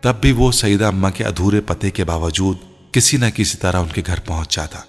تب بھی وہ سعیدہ اماں کے ادھورے پتے کے باوجود کسی نہ کسی طرح ان کے گھر پہنچ جاتا۔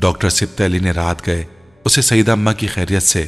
ڈاکٹر سبت علی نے رات گئے اسے سعیدہ اماں کی خیریت سے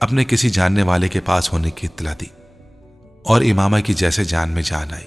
اپنے کسی جاننے والے کے پاس ہونے کی اطلاع دی اور امامہ کی جیسے جان میں جان آئی۔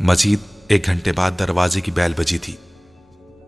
مزید ایک گھنٹے بعد دروازے کی بیل بجی تھی۔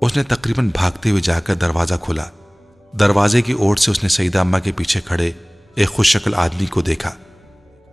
اس نے تقریباً بھاگتے ہوئے جا کر دروازہ کھولا۔ دروازے کی اوٹ سے اس نے سعیدہ اماں کے پیچھے کھڑے ایک خوش شکل آدمی کو دیکھا،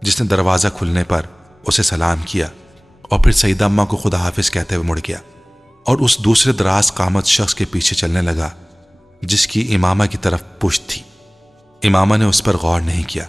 جس نے دروازہ کھلنے پر اسے سلام کیا اور پھر سعیدہ اماں کو خدا حافظ کہتے ہوئے مڑ گیا اور اس دوسرے دراز قامت شخص کے پیچھے چلنے لگا۔ جس کی امامہ کی طرف پشت تھی۔ امامہ نے اس پر غور نہیں کیا۔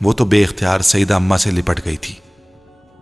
وہ تو بے اختیار سعیدہ اماں سے لپٹ گئی تھی۔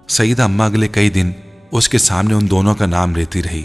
سعیدہ اماں اگلے کئی دن اس کے سامنے ان دونوں کا نام لیتی رہی۔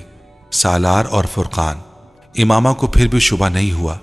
سالار اور فرقان۔ امامہ کو پھر بھی شبہ نہیں ہوا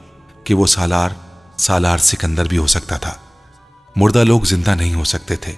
کہ وہ سالار سالار سکندر بھی ہو سکتا تھا۔ مردہ لوگ زندہ نہیں ہو سکتے تھے۔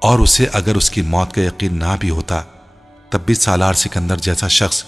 اور اسے اگر اس کی موت کا یقین نہ بھی ہوتا، تب بھی سالار سکندر جیسا شخص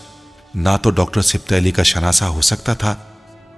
نہ تو ڈاکٹر سبت علی کا شناسہ ہو سکتا تھا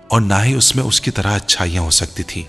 اور نہ ہی اس میں اس کی طرح اچھائیاں ہو سکتی تھیں،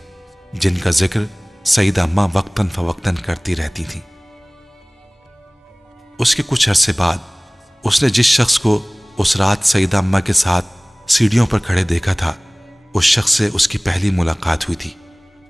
جن کا ذکر سعید اماں وقتاً فوقتاً کرتی رہتی تھیں اس کے کچھ عرصے بعد اس نے جس شخص کو اس رات سعیدہ اماں کے ساتھ سیڑھیوں پر کھڑے دیکھا تھا، اس شخص سے اس کی پہلی ملاقات ہوئی تھی۔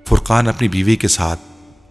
فرقان اپنی بیوی کے ساتھ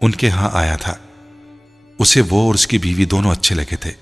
ان کے ہاں آیا تھا۔ اسے وہ اور اس کی بیوی دونوں اچھے لگے تھے۔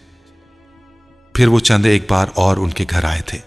پھر وہ چند ایک بار اور ان کے گھر آئے تھے۔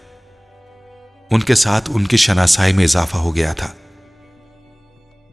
ان کے ساتھ ان کی شناسائی میں اضافہ ہو گیا تھا۔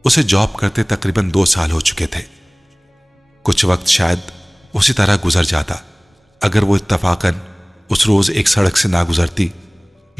اسے جاب کرتے تقریباً دو سال ہو چکے تھے۔ کچھ وقت شاید اسی طرح گزر جاتا۔ اگر وہ اتفاقاً اس روز ایک سڑک سے نہ گزرتی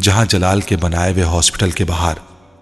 جہاں جلال کے بنائے ہوئے ہاسپٹل کے باہر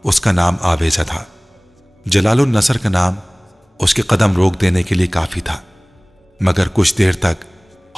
اس کا نام آویزا تھا۔ جلال النصر کا نام اس کے قدم روک دینے کے لیے کافی تھا۔ مگر کچھ دیر تک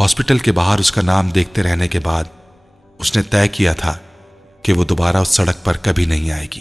ہاسپٹل کے باہر اس کا نام دیکھتے رہنے کے بعد اس نے طے کیا تھا کہ وہ دوبارہ اس سڑک پر کبھی نہیں آئے گی۔